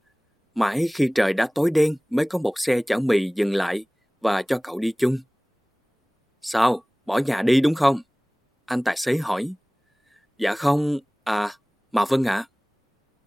mãi khi trời đã tối đen mới có một xe chở mì dừng lại và cho cậu đi chung. Sao, bỏ nhà đi đúng không? Anh tài xế hỏi. Dạ không, à, mà vâng ạ.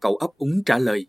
Cậu ấp úng trả lời.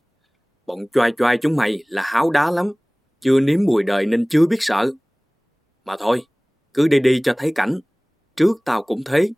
Bọn choai choai chúng mày là háo đá lắm, chưa nếm mùi đời nên chưa biết sợ. Mà thôi, cứ đi đi cho thấy cảnh. Trước tao cũng thế.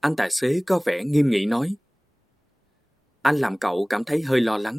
Anh tài xế có vẻ nghiêm nghị nói. Anh làm cậu cảm thấy hơi lo lắng,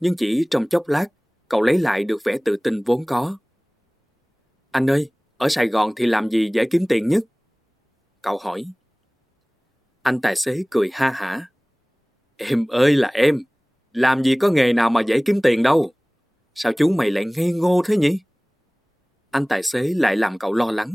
nhưng chỉ trong chốc lát, cậu lấy lại được vẻ tự tin vốn có. Anh ơi, ở Sài Gòn thì làm gì dễ kiếm tiền nhất? Cậu hỏi. Anh tài xế cười ha hả. Em ơi là em, làm gì có nghề nào mà dễ kiếm tiền đâu. Sao chú mày lại ngây ngô thế nhỉ? Anh tài xế lại làm cậu lo lắng.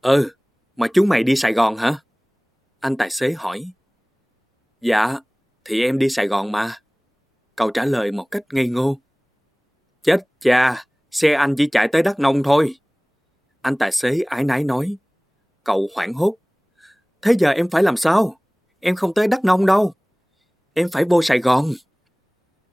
Ừ, mà chú mày đi Sài Gòn hả? Anh tài xế hỏi. Dạ, thì em đi Sài Gòn mà. Cậu trả lời một cách ngây ngô. Chết cha, xe anh chỉ chạy tới Đắk Nông thôi. Anh tài xế ái nái nói. Cậu hoảng hốt. Thế giờ em phải làm sao? Em không tới Đắk Nông đâu. Em phải vô Sài Gòn.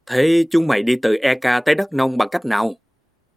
Thế chúng mày đi từ EK tới Đắk Nông bằng cách nào?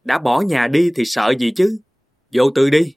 Đã bỏ nhà đi thì sợ gì chứ? Vô tư đi.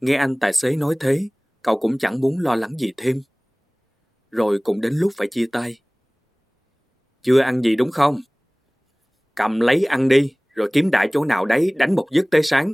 Nghe anh tài xế nói thế, cậu cũng chẳng muốn lo lắng gì thêm. Rồi cũng đến lúc phải chia tay. Chưa ăn gì đúng không? Cầm lấy ăn đi, rồi kiếm đại chỗ nào đấy đánh một giấc tới sáng.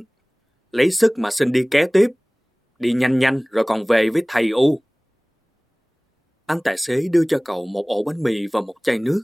Lấy sức mà xin đi ké tiếp. Đi nhanh nhanh rồi còn về với thầy U. Anh tài xế đưa cho cậu một ổ bánh mì và một chai nước,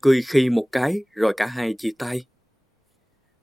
cười khi một cái rồi cả hai chia tay.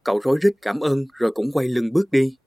Cậu rối rít cảm ơn rồi cũng quay lưng bước đi.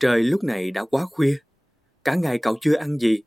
Trời lúc này đã quá khuya. Cả ngày cậu chưa ăn gì.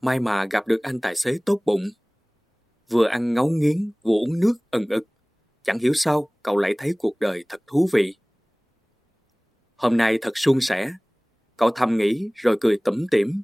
May mà gặp được anh tài xế tốt bụng. Vừa ăn ngấu nghiến, vừa uống nước ẩn ực. Chẳng hiểu sao cậu lại thấy cuộc đời thật thú vị. Hôm nay thật suôn sẻ. Cậu thầm nghĩ rồi cười tủm tỉm.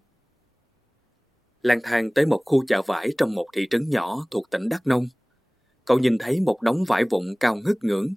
Lang thang tới một khu chợ vải trong một thị trấn nhỏ thuộc tỉnh Đắk Nông. Cậu nhìn thấy một đống vải vụn cao ngất ngưỡng.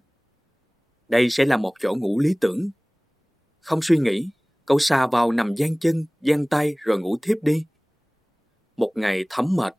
Đây sẽ là một chỗ ngủ lý tưởng. Không suy nghĩ, cậu xà vào nằm gian chân, gian tay rồi ngủ thiếp đi. Một ngày thấm mệt.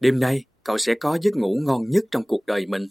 Đêm nay, cậu sẽ có giấc ngủ ngon nhất trong cuộc đời mình.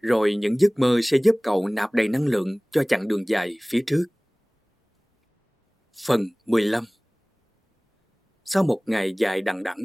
Rồi những giấc mơ sẽ giúp cậu nạp đầy năng lượng cho chặng đường dài phía trước. Phần 15 sau một ngày dài đằng đẵng,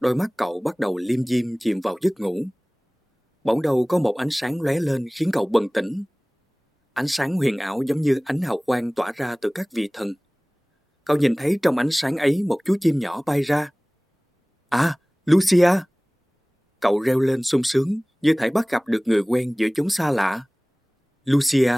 đôi mắt cậu bắt đầu liêm diêm chìm vào giấc ngủ. Bỗng đầu có một ánh sáng lóe lên khiến cậu bừng tỉnh Ánh sáng huyền ảo giống như ánh hào quang tỏa ra từ các vị thần. Cậu nhìn thấy trong ánh sáng ấy một chú chim nhỏ bay ra. À, Lucia! Cậu reo lên sung sướng như thể bắt gặp được người quen giữa chúng xa lạ. Lucia,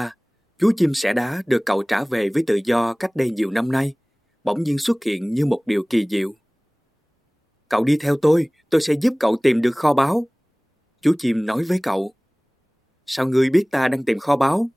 chú chim sẻ đá được cậu trả về với tự do cách đây nhiều năm nay, bỗng nhiên xuất hiện như một điều kỳ diệu. Cậu đi theo tôi, tôi sẽ giúp cậu tìm được kho báu. Chú chim nói với cậu. Sao ngươi biết ta đang tìm kho báu?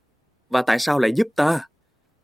Và tại sao lại giúp ta?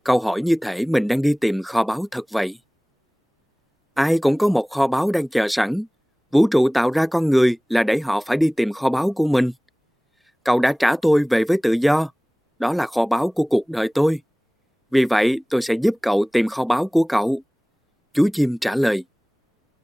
Câu hỏi như thể mình đang đi tìm kho báu thật vậy. Ai cũng có một kho báu đang chờ sẵn. Vũ trụ tạo ra con người là để họ phải đi tìm kho báu của mình. Cậu đã trả tôi về với tự do. Đó là kho báu của cuộc đời tôi. Vì vậy, tôi sẽ giúp cậu tìm kho báu của cậu. Chú chim trả lời.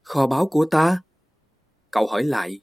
Kho báu của ta? Cậu hỏi lại.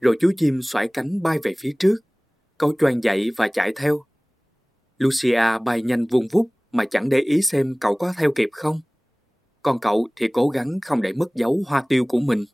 Rồi chú chim xoải cánh bay về phía trước. Cậu choàng dậy và chạy theo. Lucia bay nhanh vung vút mà chẳng để ý xem cậu có theo kịp không. Còn cậu thì cố gắng không để mất dấu hoa tiêu của mình.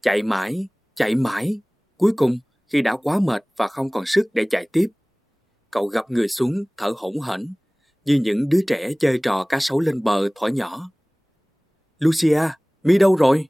Chạy mãi, chạy mãi. Cuối cùng, khi đã quá mệt và không còn sức để chạy tiếp. Cậu gặp người xuống thở hổn hển, như những đứa trẻ chơi trò cá sấu lên bờ thổi nhỏ. Lucia, mi đâu rồi?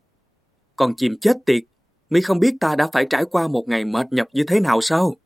Còn chìm chết tiệt, mi không biết ta đã phải trải qua một ngày mệt nhọc như thế nào sao?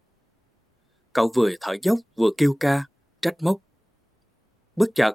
Cậu vừa thở dốc vừa kêu ca, trách móc. Bất chợt,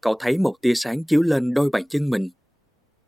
cậu thấy một tia sáng chiếu lên đôi bàn chân mình.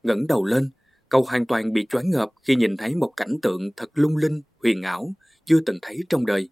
ngẩng đầu lên, cậu hoàn toàn bị choáng ngợp khi nhìn thấy một cảnh tượng thật lung linh, huyền ảo, chưa từng thấy trong đời.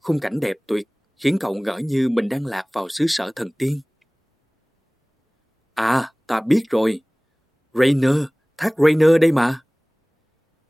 Khung cảnh đẹp tuyệt khiến cậu ngỡ như mình đang lạc vào xứ sở thần tiên. À, ta biết rồi. Rainer, thác Rainer đây mà.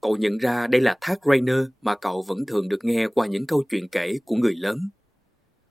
Cậu nhận ra đây là thác Rainer mà cậu vẫn thường được nghe qua những câu chuyện kể của người lớn.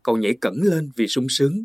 Cậu nhảy cẩn lên vì sung sướng.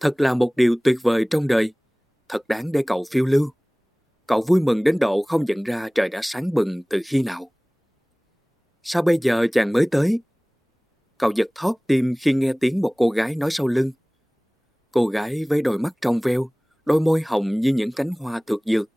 Thật là một điều tuyệt vời trong đời. Thật đáng để cậu phiêu lưu. Cậu vui mừng đến độ không nhận ra trời đã sáng bừng từ khi nào. Sao bây giờ chàng mới tới? Cậu giật thót tim khi nghe tiếng một cô gái nói sau lưng. Cô gái với đôi mắt trong veo, đôi môi hồng như những cánh hoa thược dược.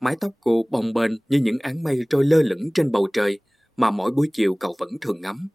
Mái tóc cô bồng bềnh như những áng mây trôi lơ lửng trên bầu trời mà mỗi buổi chiều cậu vẫn thường ngắm.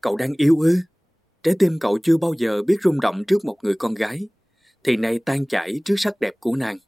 Cậu đang yêu ư? Trái tim cậu chưa bao giờ biết rung động trước một người con gái, thì nay tan chảy trước sắc đẹp của nàng.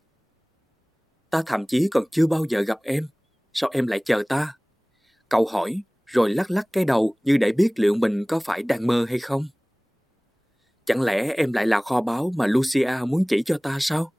Ta thậm chí còn chưa bao giờ gặp em, sao em lại chờ ta? Cậu hỏi, rồi lắc lắc cái đầu như để biết liệu mình có phải đang mơ hay không. Chẳng lẽ em lại là kho báu mà Lucia muốn chỉ cho ta sao?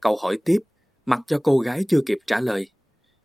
Cậu hỏi tiếp, mặc cho cô gái chưa kịp trả lời.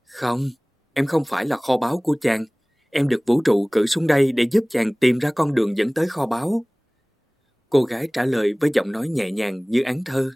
Không, em không phải là kho báu của chàng. Em được vũ trụ cử xuống đây để giúp chàng tìm ra con đường dẫn tới kho báu. Cô gái trả lời với giọng nói nhẹ nhàng như án thơ.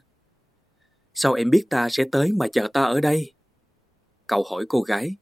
Sao em biết ta sẽ tới mà chờ ta ở đây? Cậu hỏi cô gái.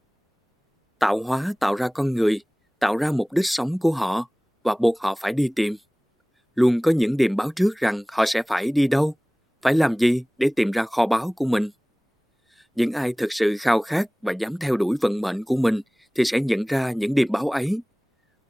Tạo hóa tạo ra con người, tạo ra mục đích sống của họ và buộc họ phải đi tìm. Luôn có những điềm báo trước rằng họ sẽ phải đi đâu, phải làm gì để tìm ra kho báu của mình. Những ai thực sự khao khát và dám theo đuổi vận mệnh của mình thì sẽ nhận ra những điềm báo ấy.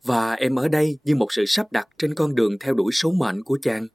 Và em ở đây như một sự sắp đặt trên con đường theo đuổi số mệnh của chàng.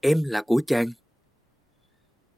Em là của chàng.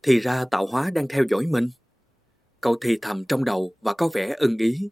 Thì ra tạo hóa đang theo dõi mình. Cậu thì thầm trong đầu và có vẻ ưng ý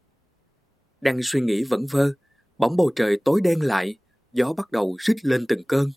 đang suy nghĩ vẩn vơ, bỗng bầu trời tối đen lại, gió bắt đầu rít lên từng cơn.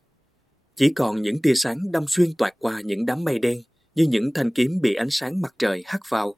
Chỉ còn những tia sáng đâm xuyên toạt qua những đám mây đen như những thanh kiếm bị ánh sáng mặt trời hắt vào.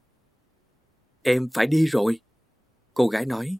Em phải đi rồi, cô gái nói.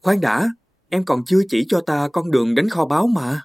Khoan đã, em còn chưa chỉ cho ta con đường đến kho báu mà.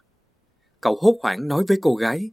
Cậu hốt hoảng nói với cô gái.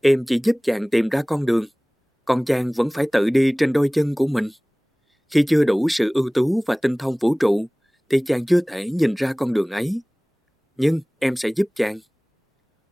Em chỉ giúp chàng tìm ra con đường, còn chàng vẫn phải tự đi trên đôi chân của mình. Khi chưa đủ sự ưu tú và tinh thông vũ trụ, thì chàng chưa thể nhìn ra con đường ấy. Nhưng em sẽ giúp chàng.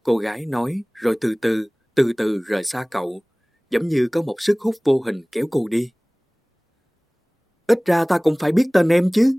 Cô gái nói rồi từ từ, từ từ rời xa cậu, giống như có một sức hút vô hình kéo cô đi. Ít ra ta cũng phải biết tên em chứ.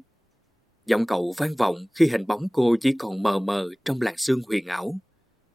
Giọng cậu vang vọng khi hình bóng cô chỉ còn mờ mờ trong làn sương huyền ảo.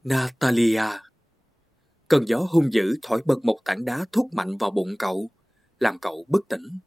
Natalia. Cơn gió hung dữ thổi bật một tảng đá thúc mạnh vào bụng cậu, làm cậu bất tỉnh.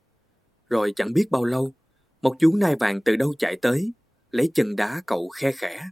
Rồi chẳng biết bao lâu, một chú nai vàng từ đâu chạy tới, lấy chân đá cậu khe khẽ.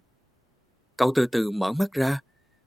Cậu từ từ mở mắt ra,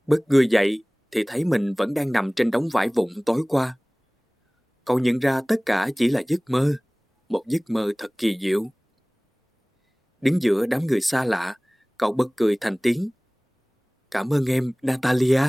bất người dậy thì thấy mình vẫn đang nằm trên đống vải vụn tối qua. Cậu nhận ra tất cả chỉ là giấc mơ, một giấc mơ thật kỳ diệu. Đứng giữa đám người xa lạ, cậu bật cười thành tiếng. Cảm ơn em, Natalia.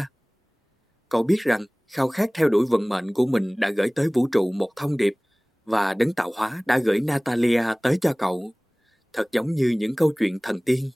Cậu biết rằng khao khát theo đuổi vận mệnh của mình đã gửi tới vũ trụ một thông điệp và đấng tạo hóa đã gửi Natalia tới cho cậu. Thật giống như những câu chuyện thần tiên.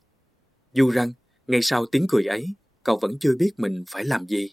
Dù rằng, ngay sau tiếng cười ấy, cậu vẫn chưa biết mình phải làm gì.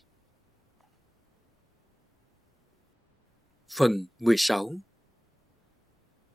Phần 16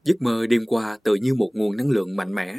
Giấc mơ đêm qua tự như một nguồn năng lượng mạnh mẽ.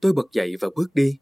Tôi bật dậy và bước đi.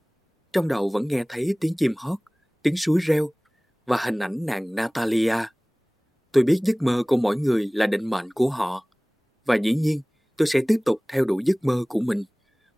Trong đầu vẫn nghe thấy tiếng chim hót, tiếng suối reo và hình ảnh nàng Natalia. Tôi biết giấc mơ của mỗi người là định mệnh của họ và dĩ nhiên, tôi sẽ tiếp tục theo đuổi giấc mơ của mình,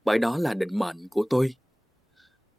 bởi đó là định mệnh của tôi.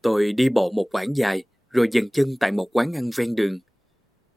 Tôi đi bộ một quãng dài, rồi dừng chân tại một quán ăn ven đường.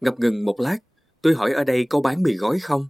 Ngập ngừng một lát, tôi hỏi ở đây có bán mì gói không,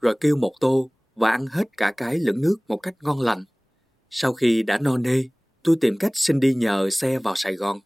rồi kêu một tô và ăn hết cả cái lẫn nước một cách ngon lành. Sau khi đã no nê, tôi tìm cách xin đi nhờ xe vào Sài Gòn.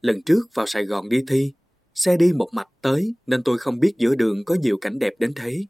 Lần trước vào Sài Gòn đi thi, xe đi một mạch tới nên tôi không biết giữa đường có nhiều cảnh đẹp đến thế.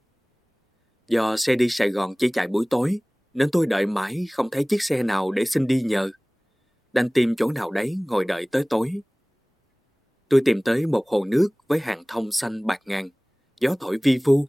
Do xe đi Sài Gòn chỉ chạy buổi tối, nên tôi đợi mãi không thấy chiếc xe nào để xin đi nhờ. Đành tìm chỗ nào đấy ngồi đợi tới tối. Tôi tìm tới một hồ nước với hàng thông xanh bạc ngàn, gió thổi vi vu.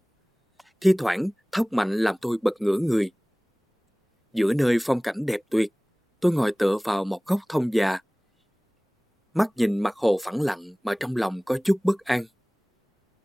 Thi thoảng thốc mạnh làm tôi bật ngửa người. Giữa nơi phong cảnh đẹp tuyệt, tôi ngồi tựa vào một góc thông già. Mắt nhìn mặt hồ phẳng lặng mà trong lòng có chút bất an.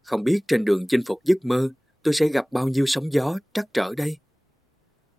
Không biết trên đường chinh phục giấc mơ, tôi sẽ gặp bao nhiêu sóng gió trắc trở đây.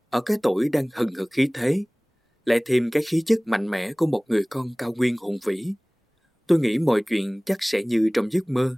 Ở cái tuổi đang hừng hực khí thế, lại thêm cái khí chất mạnh mẽ của một người con cao nguyên hùng vĩ. Tôi nghĩ mọi chuyện chắc sẽ như trong giấc mơ.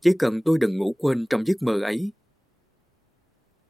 Chỉ cần tôi đừng ngủ quên trong giấc mơ ấy.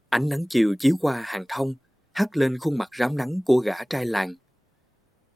Ánh nắng chiều chiếu qua hàng thông, hắt lên khuôn mặt rám nắng của gã trai làng.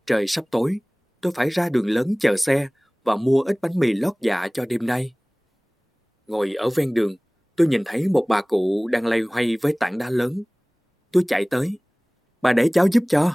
Trời sắp tối, tôi phải ra đường lớn chờ xe và mua ít bánh mì lót dạ cho đêm nay. Ngồi ở ven đường, tôi nhìn thấy một bà cụ đang lay hoay với tảng đá lớn. Tôi chạy tới. Bà để cháu giúp cho.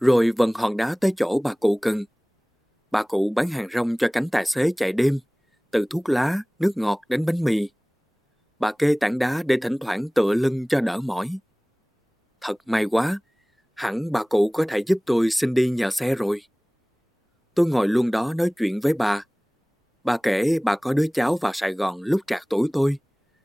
Rồi vần hòn đá tới chỗ bà cụ cần. Bà cụ bán hàng rong cho cánh tài xế chạy đêm, từ thuốc lá, nước ngọt đến bánh mì. Bà kê tảng đá để thỉnh thoảng tựa lưng cho đỡ mỏi. Thật may quá, hẳn bà cụ có thể giúp tôi xin đi nhờ xe rồi. Tôi ngồi luôn đó nói chuyện với bà. Bà kể bà có đứa cháu vào Sài Gòn lúc trạc tuổi tôi,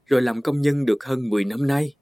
rồi làm công nhân được hơn 10 năm nay.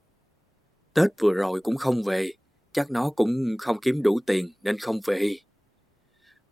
Tết vừa rồi cũng không về, chắc nó cũng không kiếm đủ tiền nên không về.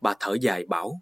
Bà thở dài bảo,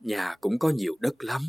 nhà cũng có nhiều đất lắm,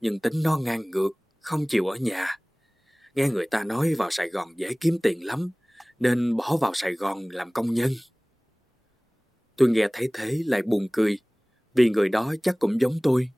nhưng tính nó ngang ngược, không chịu ở nhà. Nghe người ta nói vào Sài Gòn dễ kiếm tiền lắm, nên bỏ vào Sài Gòn làm công nhân. Tôi nghe thấy thế lại buồn cười, vì người đó chắc cũng giống tôi.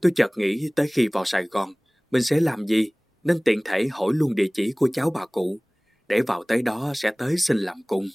Tôi chợt nghĩ tới khi vào Sài Gòn, mình sẽ làm gì, nên tiện thể hỏi luôn địa chỉ của cháu bà cụ, để vào tới đó sẽ tới xin làm cùng.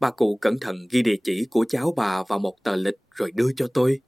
Bà cụ cẩn thận ghi địa chỉ của cháu bà vào một tờ lịch rồi đưa cho tôi.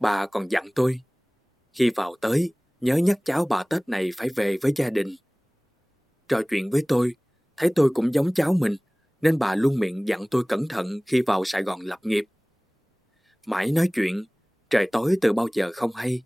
Bà còn dặn tôi, khi vào tới, nhớ nhắc cháu bà Tết này phải về với gia đình. Trò chuyện với tôi, thấy tôi cũng giống cháu mình, nên bà luôn miệng dặn tôi cẩn thận khi vào Sài Gòn lập nghiệp. Mãi nói chuyện, trời tối từ bao giờ không hay.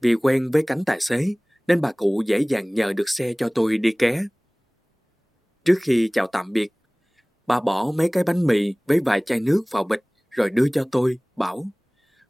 Vì quen với cánh tài xế, nên bà cụ dễ dàng nhờ được xe cho tôi đi ké. Trước khi chào tạm biệt, bà bỏ mấy cái bánh mì với vài chai nước vào bịch rồi đưa cho tôi, bảo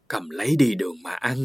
cầm lấy đi đường mà ăn.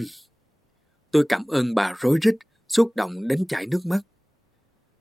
Tôi cảm ơn bà rối rít, xúc động đến chảy nước mắt.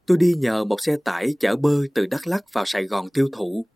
Tôi đi nhờ một xe tải chở bơ từ Đắk Lắk vào Sài Gòn tiêu thụ.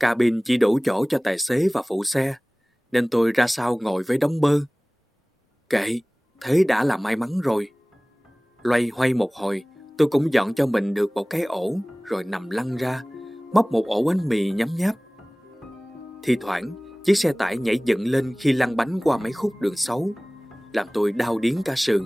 Cabin chỉ đủ chỗ cho tài xế và phụ xe, nên tôi ra sau ngồi với đống bơ. Kệ, thế đã là may mắn rồi. Loay hoay một hồi, tôi cũng dọn cho mình được một cái ổ, rồi nằm lăn ra, móc một ổ bánh mì nhấm nháp. Thì thoảng, chiếc xe tải nhảy dựng lên khi lăn bánh qua mấy khúc đường xấu, làm tôi đau điếng cả sườn.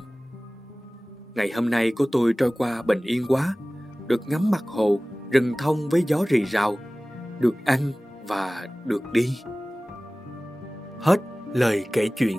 Ngày hôm nay của tôi trôi qua bình yên quá, được ngắm mặt hồ, rừng thông với gió rì rào, được ăn và được đi. Hết lời kể chuyện.